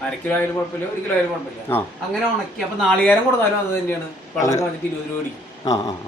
അര കിലോ ആയാലും കുഴപ്പമില്ല ഒരു കിലോ ആയാലും കുഴപ്പമില്ല. അങ്ങനെ ഉണക്കി അപ്പൊ നാളികേരം കൊടുത്താലും അത് തന്നെയാണ്. വെള്ളം കളഞ്ഞിട്ട് ഇരുപത് രൂപ അടിക്കും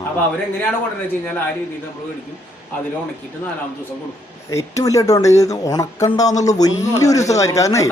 അപ്പൊ അവരെങ്ങനെയാണ് കൊണ്ടുവരുന്നത് വെച്ച് കഴിഞ്ഞാൽ ആ രീതിയിൽ നമ്മൾ മേടിക്കും. അതിൽ ഉണക്കിയിട്ട് നാലാമത്തെ ദിവസം കൊടുക്കും. ഏറ്റവും വലിയ ഇത് ഉണക്കണ്ടെന്നുള്ള വലിയൊരു കാര്യം കാരണം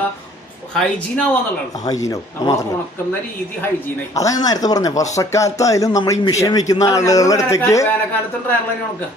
ഹൈജീൻ ആവാന്നുള്ളതാണ് ഹൈജീനോ നമ്മൾ ഉണക്കുന്ന രീതി ഹൈജീനായി. അതാ ഞാൻ നേരത്തെ പറഞ്ഞ വർഷക്കാലത്തായാലും നമ്മൾ ഈ മെഷീൻ വെക്കുന്ന ആളുകളുടെ അടുത്തേക്ക്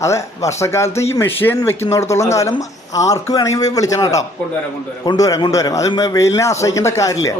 അതെ വർഷക്കാലത്ത് ഈ മെഷീൻ വെക്കുന്നിടത്തോളം കാലം ആർക്ക് വേണമെങ്കിൽ വെളിച്ചെണ്ണ കേട്ടാം. കൊണ്ടുവരാം കൊണ്ടുവരാം അത് വെയിലിനെ ആശ്രയിക്കേണ്ട കാര്യമില്ല.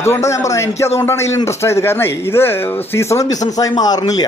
അതുകൊണ്ടാണ് ഞാൻ പറഞ്ഞത് എനിക്ക് അതുകൊണ്ടാണ് ഇതിൽ ഇൻട്രസ്റ്റ് ആയത്. കാരണം ഇത് സീസണൽ ബിസിനസ് ആയി മാറുന്നില്ല.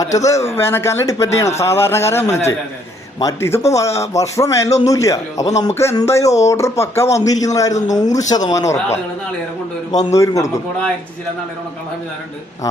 മറ്റത് വേനൽക്കാലം ഡിപ്പെൻഡ് ചെയ്യണം. സാധാരണക്കാരെ സംബന്ധിച്ച്. മറ്റ് ഇതിപ്പോൾ വർഷം മേലൊന്നുമില്ല. അപ്പോൾ നമുക്ക് എന്തായാലും ഓർഡർ പക്ക വന്നിരിക്കുന്ന കാര്യം നൂറ് ശതമാനം ഉറപ്പാണ് വന്നവരും കൊടുക്കും. ആ.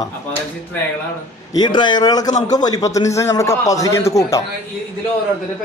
ഈ ഡ്രൈവറുകളൊക്കെ നമുക്ക് വലിപ്പത്തിന് നമ്മുടെ കപ്പാസിറ്റി കൂട്ടാം. ഇതിൽ ഓരോരുത്തരുടെ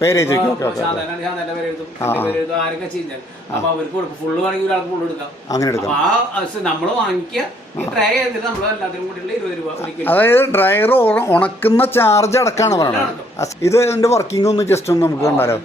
പേര് എഴുതിയിരിക്കും പേര് എഴുതിയിരിക്കും. ഇപ്പൊ ശാന്താനാണ് ശാന്താന്റെ പേര് എഴുതും എന്റെ പേര് എഴുതും ആരൊക്കെ ചെയ്യുന്നത് അപ്പൊ അവർക്ക് കൊടുക്കും. ഫുള്ള് വേണമെങ്കിൽ ഒരാൾക്ക് ഫുള്ള് എടുക്കാം അങ്ങനെ എടുക്കാം. അപ്പൊ ആ നമ്മൾ വാങ്ങിക്കുക. ഈ ട്രേ ചെയ്തിട്ട് നമ്മൾ എല്ലാത്തിനും കൂടിയുള്ള ഇരുപത് രൂപ ഒരിക്കലും. അതായത് ഡ്രൈവർ ഉണക്കുന്ന ചാർജ് അടക്കാണ് പറയുന്നത് ഇത് ഇതിന്റെ വർക്കിംഗ് ഒന്ന് ജസ്റ്റ് ഒന്ന് നമുക്ക് കണ്ടാലോ?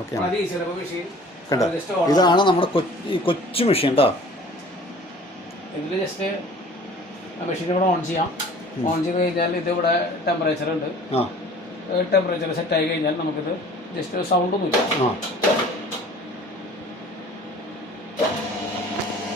ഓക്കെ അത് മെഷീൻ കണ്ടോ ഇതാണ് നമ്മുടെ കൊച്ചു ഈ കൊച്ചു മെഷീൻ കേട്ടോ ഇതിൽ ജസ്റ്റ് മെഷീൻ ഇവിടെ ഓൺ ചെയ്യാം. ഓൺ ചെയ്ത് കഴിഞ്ഞാൽ ഇത് ഇവിടെ ടെമ്പറേച്ചർ ഉണ്ട്. ആ. ടെമ്പറേച്ചർ സെറ്റ് ആയി കഴിഞ്ഞാൽ നമുക്കിത് ജസ്റ്റ് സൗണ്ട് ഒന്നുമില്ല ആ.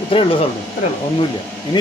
ഇത്രയേ ഉള്ളൂ സൗണ്ട് ഇത്രേ ഉള്ളൂ. ഒന്നുമില്ല. ഇനി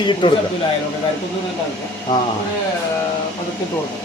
ആ പതുക്കെ ഇട്ട് കൊടുക്കും.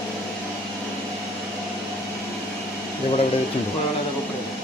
ഇവിടെ ഇവിടെ വെച്ചിട്ടുണ്ട് ഇപ്പോഴാണ് ഇതൊക്കെ പറയുന്നത്.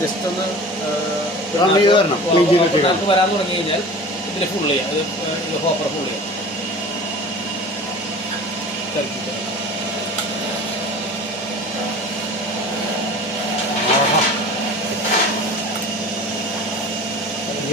ജസ്റ്റ് ഒന്ന് പിണ്ണാക്ക് വരാൻ തുടങ്ങി കഴിഞ്ഞാൽ ഇതിൽ ഫുൾ ചെയ്യാം. ഇത് ഹോപ്പർ ഫുൾ ചെയ്യാം.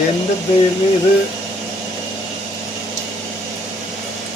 എന്റെ ദൈവമേ ഇത്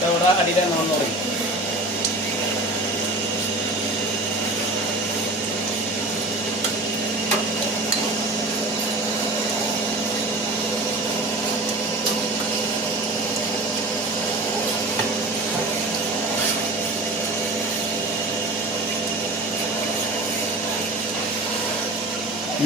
ഇവിടെ അടിയിലെണ്ണ തുടങ്ങി.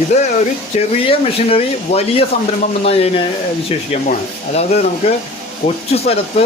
ഇത് ഒരു ചെറിയ മെഷീനറി വലിയ സംരംഭം എന്നാണ് ഇതിനെ വിശേഷിക്കാൻ പോണത്. അതായത് നമുക്ക് കൊച്ചു സ്ഥലത്ത്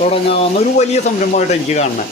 തുടങ്ങാവുന്ന ഒരു വലിയ സംരംഭമായിട്ട് എനിക്ക് കാണുന്നത്.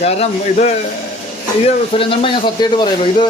കാരണം ഇത് ഇത് സുരേന്ദ്രമ്മ ഞാൻ സത്യമായിട്ട് പറയുമല്ലോ ഇത്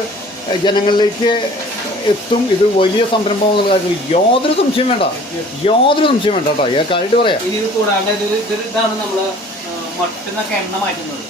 ജനങ്ങളിലേക്ക് എത്തും ഇത് വലിയ സംരംഭം എന്നുള്ള കാര്യത്തിൽ യാതൊരു സംശയം വേണ്ട. യാതൊരു സംശയം വേണ്ട കേട്ടോ ഈ കാര്യമായിട്ട് പറയാം. ഇത് കൂടാണ്ട് ഇതൊരു ഇതൊരു ഇതാണ് നമ്മൾ മട്ടിന്നൊക്കെ എണ്ണ മാറ്റുന്നത്.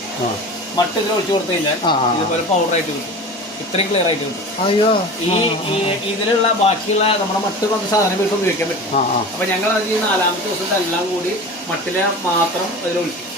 മട്ട് ഇതിൽ ഒഴിച്ചു കൊടുത്തു കഴിഞ്ഞാൽ. ഇതുപോലെ പൗഡർ ആയിട്ട് കിട്ടും. ഇത്രയും ക്ലിയർ ആയിട്ട് കിട്ടും. അയ്യോ. ഈ ഈ- ഇതിലുള്ള ബാക്കിയുള്ള നമ്മുടെ മട്ട് നമുക്ക് സാധനം വീട്ടിൽ ഉപയോഗിക്കാൻ പറ്റും. അപ്പൊ ഞങ്ങൾ അത് ഈ നാലാമത്തെ ദിവസത്തെ എല്ലാം കൂടി മട്ടിലെ മാത്രം അതിലൊഴിക്കും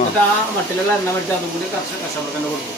എന്നിട്ട് ആ മട്ടിലുള്ള എണ്ണ വെച്ച് അതും കൂടി കർഷക കസ്റ്റമർക്ക് തന്നെ കൊടുക്കും.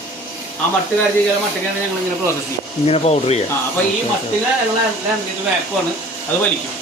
ആ മട്ട് കാര്യം ചെയ്താൽ മട്ടിലാണ് ഞങ്ങൾ ഇങ്ങനെ പ്രോസസ് ചെയ്യും ഇങ്ങനെ പൗഡർ ചെയ്യാം. അപ്പൊ ഈ മട്ടിലെ ഉള്ള എണ്ണ വേക്കുവാണ് അത് വലിക്കും.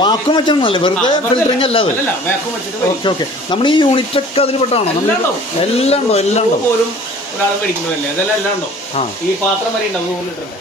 വാക്കും വെച്ചൊന്നുമല്ല വെറുതെ ഫിൽറ്ററിങ് അല്ല അത്. വെച്ചിട്ട് വലിക്കും. Okay okay. നമ്മുടെ ഈ യൂണിറ്റ് ഒക്കെ അതിൽ പെട്ടാണോ എല്ലാം ഉണ്ടോ എല്ലാം ഉണ്ടോ പോലും ഒരാൾ മേടിക്കണമല്ലേ അതെല്ലാം എല്ലാം ഉണ്ടോ ഈ പാത്രം വരെ ഉണ്ടാവും നൂറ് ലിറ്ററിന്റെ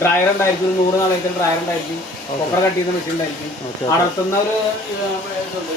ഡ്രയർ ഉണ്ടായിരിക്കും നൂറ് നാളേക്ക് ഡ്രയർ ഉണ്ടായിരിക്കും കൊപ്പറ കട്ട് ചെയ്യുന്ന മെഷീൻ ഉണ്ടായിരിക്കും. അടർത്തുന്ന ഒരു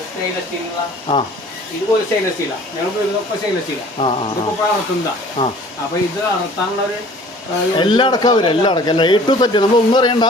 സ്റ്റെയിൻലെസ് സ്റ്റീലുള്ള ഇതുപോലെ സ്റ്റെയിൻലെസ് സ്റ്റീലാണ് ഞങ്ങൾക്ക് ഇതൊക്കെ സ്റ്റെയിൻലെസ് സ്റ്റീലാണ് ആ. അടർത്തുന്നതാണ് അപ്പൊ ഇത് അടർത്താനുള്ള ഒരു എല്ലാം അടക്കം വരും എല്ലാം അടക്കം. അല്ല എ ടു സെറ്റ് നമ്മൾ ഒന്നും അറിയണ്ട.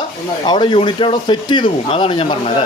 അവിടെ യൂണിറ്റ് അവിടെ സെറ്റ് ചെയ്ത് പോകും അതാണ് ഞാൻ പറഞ്ഞത്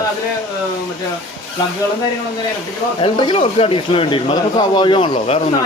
എന്തെങ്കിലും ഇലക്ട്രിക്കൽ ഇലക്ട്രിക്കൽ വർക്ക് അഡീഷണൽ വേണ്ടി അതൊക്കെ സ്വാഭാവികമാണല്ലോ വേറെ ഒന്നും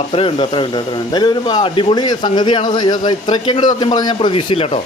അത്രയും ഉണ്ട് അത്രയും ഉണ്ട് അത്രയും ഉണ്ട് എന്തായാലും ഒരു അടിപൊളി സംഗതിയാണ്. ഇത് ഇത്രയ്ക്കും കൂടെ സത്യം പറഞ്ഞാൽ ഞാൻ പ്രതീക്ഷയില്ല കേട്ടോ.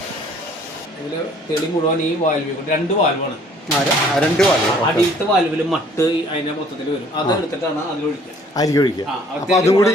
ഇതിൽ തെളി മുഴുവൻ ഈ വാൽവ് രണ്ട് വാൽവാണ്. രണ്ട് വാൽവിൽ മട്ട് അതിന്റെ മൊത്തത്തിൽ വരും. അത് എടുത്തിട്ടാണ് അതിലൊഴിക്കുക അരിക്ക് ഒഴിക്കുക. അപ്പൊ അതും കൂടി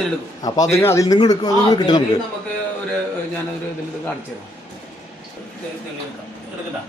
അപ്പൊ അതിന് അതിൽ നിന്ന് എടുക്കും അതും കൂടി കിട്ടും നമുക്ക്. നമുക്ക് ഒരു ഞാനൊരു ഇതിൽ കാണിച്ചു തരാം. എടുക്കട്ടാ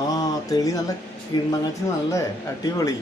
ആ തെളി നല്ല കിണ്ണങ്ങച്ചി നല്ല അടിപൊളി.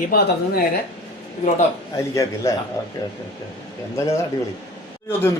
ഈ പാത്രത്തിന് നേരെ ഇതിലോട്ടാക്കും. അരിക്കാക്കല്ലേ ഓക്കെ ഓക്കെ ഓക്കെ എന്തായാലും അത് അടിപൊളി. ചോദ്യം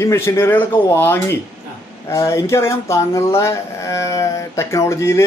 ഈ മെഷീനറികളൊക്കെ വാങ്ങി എനിക്കറിയാം താങ്കളുടെ ടെക്നോളജിയിൽ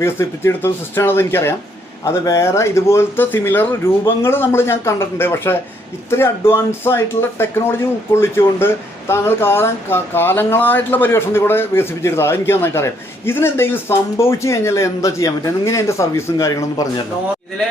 വികസിപ്പിച്ചെടുത്ത സിസ്റ്റമാണെന്ന് എനിക്കറിയാം. അത് വേറെ ഇതുപോലത്തെ സിമിലർ രൂപങ്ങൾ നമ്മൾ ഞാൻ കണ്ടിട്ടുണ്ട്. പക്ഷേ ഇത്രയും അഡ്വാൻസ് ആയിട്ടുള്ള ടെക്നോളജി ഉൾക്കൊള്ളിച്ചുകൊണ്ട് താങ്കൾ കാലം കാലങ്ങളായിട്ടുള്ള പരിവേഷണത്തിൽ കൂടെ വികസിപ്പിച്ചെടുത്താൽ എനിക്ക് നന്നായിട്ട് അറിയാം. ഇതിനെന്തെങ്കിലും സംഭവിച്ചു കഴിഞ്ഞാൽ എന്താ ചെയ്യാൻ പറ്റുക? എങ്ങനെ എന്റെ സർവീസും കാര്യങ്ങളൊന്നും പറഞ്ഞു തരണം ഇതിനുള്ളിൽ ഇതിൽ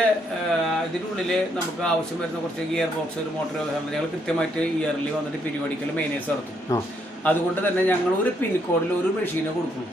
ഇതിന്റെ ഉള്ളിൽ നമുക്ക് ആവശ്യം വരുന്ന കുറച്ച് ഗിയർ ബോക്സ് ഒരു മോട്ടോർ ഞങ്ങൾ കൃത്യമായിട്ട് ഇയർലി വന്നിട്ട് പിരിവടിക്കൽ മെയിനേഴ്സ് നടത്തും. അതുകൊണ്ട് തന്നെ ഞങ്ങൾ ഒരു പിൻകോഡിൽ ഒരു മെഷീനെ കൊടുക്കും.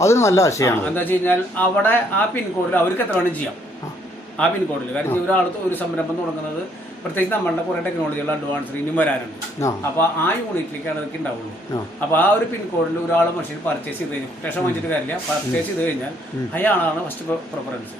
അതൊരു നല്ല ആശയമാണ്. എന്താ വെച്ച് കഴിഞ്ഞാൽ അവിടെ ആ പിൻകോഡിൽ അവർക്ക് എത്ര വേണം ചെയ്യാം. ആ. പിൻകോഡിൽ കാരണം ഒരാൾ ഒരു സംരംഭം തുടങ്ങുന്നത്. പ്രത്യേകിച്ച് നമ്മളുടെ കുറെ ടെക്നോളജികൾ അഡ്വാൻസ് ഇനിയും വരാനുണ്ട്. അപ്പോൾ അപ്പൊ ആ യൂണിറ്റിലേക്കാണ് അതൊക്കെ ഉണ്ടാവുള്ളൂ. ആ. അപ്പൊ ആ ഒരു പിൻകോഡിൽ ഒരാൾ മനുഷ്യർ പർച്ചേസ് ചെയ്ത് കഴിഞ്ഞാൽ കൊട്ടേഷൻ വാങ്ങിച്ചിട്ട് കാര്യമില്ല പർച്ചേസ് ചെയ്ത് കഴിഞ്ഞാൽ അയാളാണ് ഫസ്റ്റ് പ്രിഫറൻസ്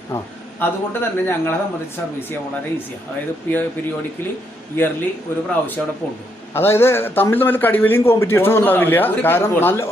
അതുകൊണ്ട് തന്നെ ഞങ്ങളെ സംബന്ധിച്ച് സർവീസ് ചെയ്യാൻ വളരെ ഈസിയാണ് അതായത് പീരിയോഡിക്കലി ഇയർലി ഒരു പ്രാവശ്യം അവിടെ പോകുന്നുണ്ട് അതായത് തമ്മിൽ തമ്മിൽ കടിവലിയും കോമ്പറ്റീഷനും ഉണ്ടാവില്ല. കാരണം നല്ല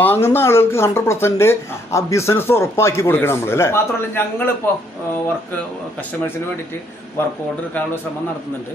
വാങ്ങുന്ന ആളുകൾക്ക് ഹൺഡ്രഡ് പെർസെന്റ് ആ ബിസിനസ് ഉറപ്പാക്കി കൊടുക്കണം നമ്മൾ അല്ലേ? മാത്രമല്ല ഞങ്ങളിപ്പോ വർക്ക് കസ്റ്റമേഴ്സിന് വേണ്ടിയിട്ട് വർക്ക് ഓർഡർ എടുക്കാനുള്ള ശ്രമം നടത്തുന്നുണ്ട്.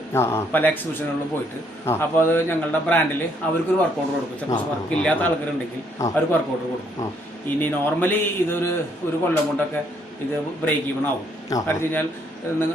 പല എക്സിബിഷനുകളിലും പോയിട്ട്. അപ്പൊ അത് ഞങ്ങളുടെ ബ്രാൻഡിൽ അവർക്കൊരു വർക്ക് ഓർഡർ കൊടുക്കും. ചിലപ്പോൾ വർക്ക് ഇല്ലാത്ത ആൾക്കാരുണ്ടെങ്കിൽ അവർക്ക് വർക്ക് ഓർഡർ കൊടുക്കും. ഇനി നോർമലി ഇതൊരു ഒരു കൊല്ലം കൊണ്ടൊക്കെ ഇത് ബ്രേക്ക് ഈവൺ ആവും. കാരണം കഴിഞ്ഞാൽ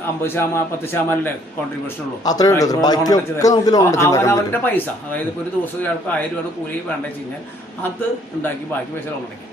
അമ്പത് ശതമാനം പത്ത് ശതമാനല്ലേ കോൺട്രിബ്യൂഷൻ ഉള്ളൂ. അവന്റെ പൈസ. അതായത് ഇപ്പൊ ഒരു ദിവസം ഒരാൾക്ക് ആയിരം രൂപ കൂലി വേണ്ട വെച്ച് കഴിഞ്ഞാൽ അത് ഉണ്ടാക്കി ബാക്കി പൈസ ലോൺ അടയ്ക്കും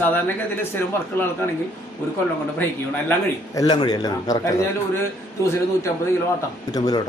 സാധാരണഗതിയിൽ സ്ഥിരം വർക്കുള്ള ആൾക്കാണെങ്കിൽ ഒരു കൊല്ലം കൊണ്ട് ബ്രേക്ക് ചെയ്യണം. എല്ലാം കഴിയും. എല്ലാം കഴിയും എല്ലാം കഴിഞ്ഞാൽ ഒരു ദിവസത്തിൽ നൂറ്റമ്പത് കിലോ ആട്ടാം.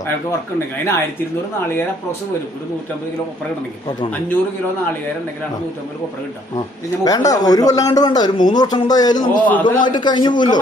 അയാൾക്ക് വർക്ക് ഉണ്ടെങ്കിൽ. അതിന് ആയിരത്തി ഇരുന്നൂറ് നാളികേരം അപ്രോക്സ് വരും. ഒരു നൂറ്റമ്പത് കിലോ കൊപ്ര കൊട്ടണം. അഞ്ഞൂറ് കിലോ നാളികേരം ഉണ്ടെങ്കിലാണ് നൂറ്റമ്പത് കൊപ്പറ കിട്ടുക. വേണ്ട ഒരു കൊല്ലം കൊണ്ട് വേണ്ട. ഒരു മൂന്ന് വർഷം കൊണ്ടായാലും സുഖമായിട്ട് കഴിഞ്ഞു പോലും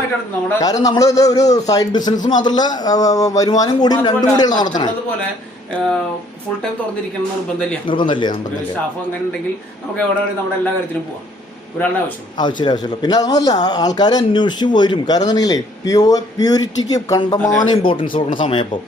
കാരണം നമ്മൾ ഒരു സൈഡ് ബിസിനസ് മാത്രമല്ല വരുമാനം കൂടി രണ്ടും കൂടിയാണ് നടത്തണം. അതുപോലെ ഫുൾ ടൈം തുറന്നിരിക്കണം നിർബന്ധമില്ല. നിർബന്ധമില്ലേ ഒരു നിർബന്ധമില്ല സ്റ്റാഫ് അങ്ങനെ ഉണ്ടെങ്കിൽ നമുക്ക് എവിടെ വേണമെങ്കിൽ നമ്മുടെ എല്ലാ കാര്യത്തിനും പോവാം. ഒരാളുടെ ആവശ്യം ആവശ്യമില്ല ആവശ്യമില്ല. പിന്നെ അതുമല്ല ആൾക്കാരെ അന്വേഷിച്ചും വരും. കാരണം എന്താണെങ്കിലേ പ്യൂർ പ്യൂരിറ്റിക്ക് കണ്ടമാനം ഇമ്പോർട്ടൻസ് കൊടുക്കുന്ന സമയം ഇപ്പോൾ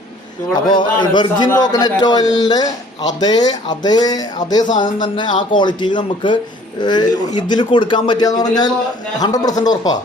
അപ്പോൾ വെർജിൻ കോക്കനട്ട് ഓയിലിന്റെ അതേ അതേ അതേ സാധനം തന്നെ ആ ക്വാളിറ്റിയിൽ നമുക്ക് ഇതിൽ കൊടുക്കാൻ പറ്റുകയെന്ന് പറഞ്ഞാൽ ഹൺഡ്രഡ് പെർസെന്റ് ഉറപ്പാണ്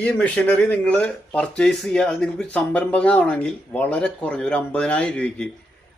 ഈ മെഷീനറി നിങ്ങൾ പർച്ചേസ് ചെയ്യുക അത് നിങ്ങൾക്ക് സംരംഭകമാണെങ്കിൽ വളരെ കുറഞ്ഞ ഒരു അമ്പതിനായിരം രൂപയ്ക്ക്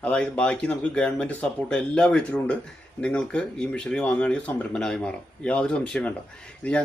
അതായത് ബാക്കി നമുക്ക് ഗവൺമെന്റ് സപ്പോർട്ട് എല്ലാ വിധത്തിലുണ്ട് നിങ്ങൾക്ക് ഈ മെഷീനറി വാങ്ങുകയാണെങ്കിൽ സംരംഭനായി മാറാം. യാതൊരു സംശയം വേണ്ട. ഇത് ഞാൻ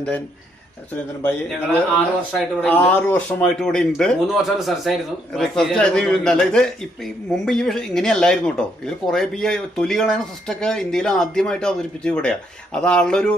സുരേന്ദ്രൻ ഭായി ആറ് വർഷമായിട്ട് ഇവിടെ ഉണ്ട്. മൂന്ന് വർഷം റിസർച്ച് ആയിരുന്നു. റിസർച്ച് ആയത് ഇത് ഇപ്പം മുമ്പ് ഈ വിഷയം ഇങ്ങനെയല്ലായിരുന്നു കേട്ടോ. ഇതിൽ കുറെ ഈ തൊലി കളയുന്ന സിസ്റ്റമൊക്കെ ഇന്ത്യയിൽ ആദ്യമായിട്ട് അവതരിപ്പിച്ചത് ഇവിടെയാണ് അത് ആളുടെ ഒരു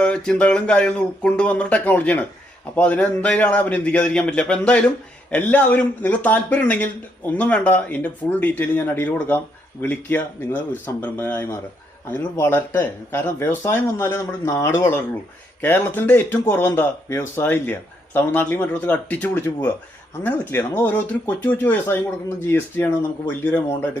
ചിന്തകളും കാര്യങ്ങളും ഉൾക്കൊണ്ട് വന്ന ടെക്നോളജിയാണ് അപ്പോൾ അതിനെ എന്തായാലും ആളെ അഭിനന്ദിക്കാതിരിക്കാൻ പറ്റില്ല. അപ്പോൾ എന്തായാലും എല്ലാവരും നിങ്ങൾക്ക് താല്പര്യം ഉണ്ടെങ്കിൽ ഒന്നും വേണ്ട ഇതിന്റെ ഫുൾ ഡീറ്റെയിൽ ഞാൻ അടിയിൽ കൊടുക്കാം. വിളിക്കുക നിങ്ങൾ ഒരു സംരംഭകനായി മാറുക. അങ്ങനെ വളരട്ടെ. കാരണം വ്യവസായം വന്നാലേ നമ്മുടെ നാട് വളരുള്ളൂ. കേരളത്തിന്റെ ഏറ്റവും കുറവെന്താ? വ്യവസായം ഇല്ല. തമിഴ്നാട്ടിലും മറ്റിടത്തേക്ക് അട്ടിച്ചു പിടിച്ച് പോവുക. അങ്ങനെ പറ്റില്ല. നമ്മൾ ഓരോരുത്തരും കൊച്ചു കൊച്ചു വ്യവസായം കൊടുക്കുന്ന ജി എസ് ടി ആണ്. നമുക്ക് വലിയൊരു എമൗണ്ട് ആയിട്ട്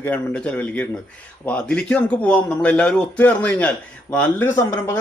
ഗവൺമെന്റ് ചിലവഴിക്കുന്നത് അപ്പോൾ അതിലേക്ക് നമുക്ക് പോവാം. നമ്മളെല്ലാവരും ഒത്തു ഒത്തുചേർന്ന് കഴിഞ്ഞാൽ നല്ലൊരു സംരംഭക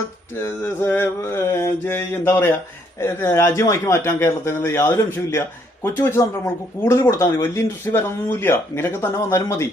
എന്താ പറയുക രാജ്യമാക്കി മാറ്റാൻ കേരളത്തിൽ യാതൊരു അംശമില്ല കൊച്ചു കൊച്ചു സംരംഭങ്ങൾക്ക് കൂടുതൽ കൊടുത്താൽ മതി. വലിയ ഇൻഡസ്ട്രി വരണമൊന്നുമില്ല ഇങ്ങനെയൊക്കെ തന്നെ വന്നാലും മതി.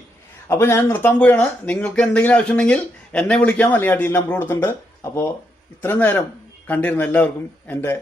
അപ്പോൾ ഞാൻ നിർത്താൻ പോവുകയാണ് നിങ്ങൾക്ക് എന്തെങ്കിലും ആവശ്യമുണ്ടെങ്കിൽ എന്നെ വിളിക്കാം. അല്ലെങ്കിൽ അടിയിൽ നമ്പർ കൊടുത്തിട്ടുണ്ട്. അപ്പോൾ ഇത്രയും നേരം കണ്ടിരുന്ന എല്ലാവർക്കും എന്റെ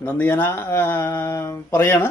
നന്ദി ഞാൻ ആ, പറയാണ്.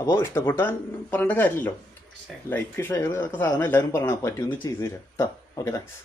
അപ്പോൾ ഇഷ്ടപ്പെട്ടാൻ പറയേണ്ട കാര്യമില്ലല്ലോ. ലൈക്ക് ഷെയർ അതൊക്കെ സാധനം എല്ലാവരും പറയണം. പറ്റുമെന്ന് ചെയ്തു തരാം. കേട്ടോ ഓക്കെ താങ്ക്സ്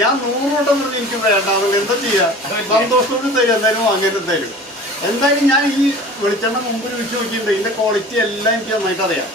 ഞാൻ നൂറ് വട്ടം എനിക്ക് വേണ്ട എന്താ ചെയ്യാ? സന്തോഷത്തോട് തരും. എന്തായാലും വാങ്ങരുത് എന്തായാലും. എന്തായാലും ഞാൻ ഈ വെളിച്ചെണ്ണ മുമ്പ് രുചിച്ച് നോക്കിയിട്ടുണ്ട്. ഇതിന്റെ ക്വാളിറ്റി എല്ലാം എനിക്ക് നന്നായിട്ട് അറിയാം.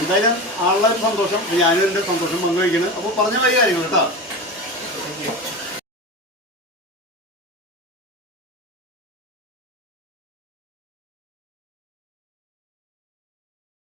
എന്തായാലും ആളുടെ സന്തോഷം ഞാനും എന്റെ സന്തോഷം പങ്കുവയ്ക്കുന്നത് അപ്പോൾ പറഞ്ഞ വഴി കാര്യങ്ങൾ കേട്ടോ.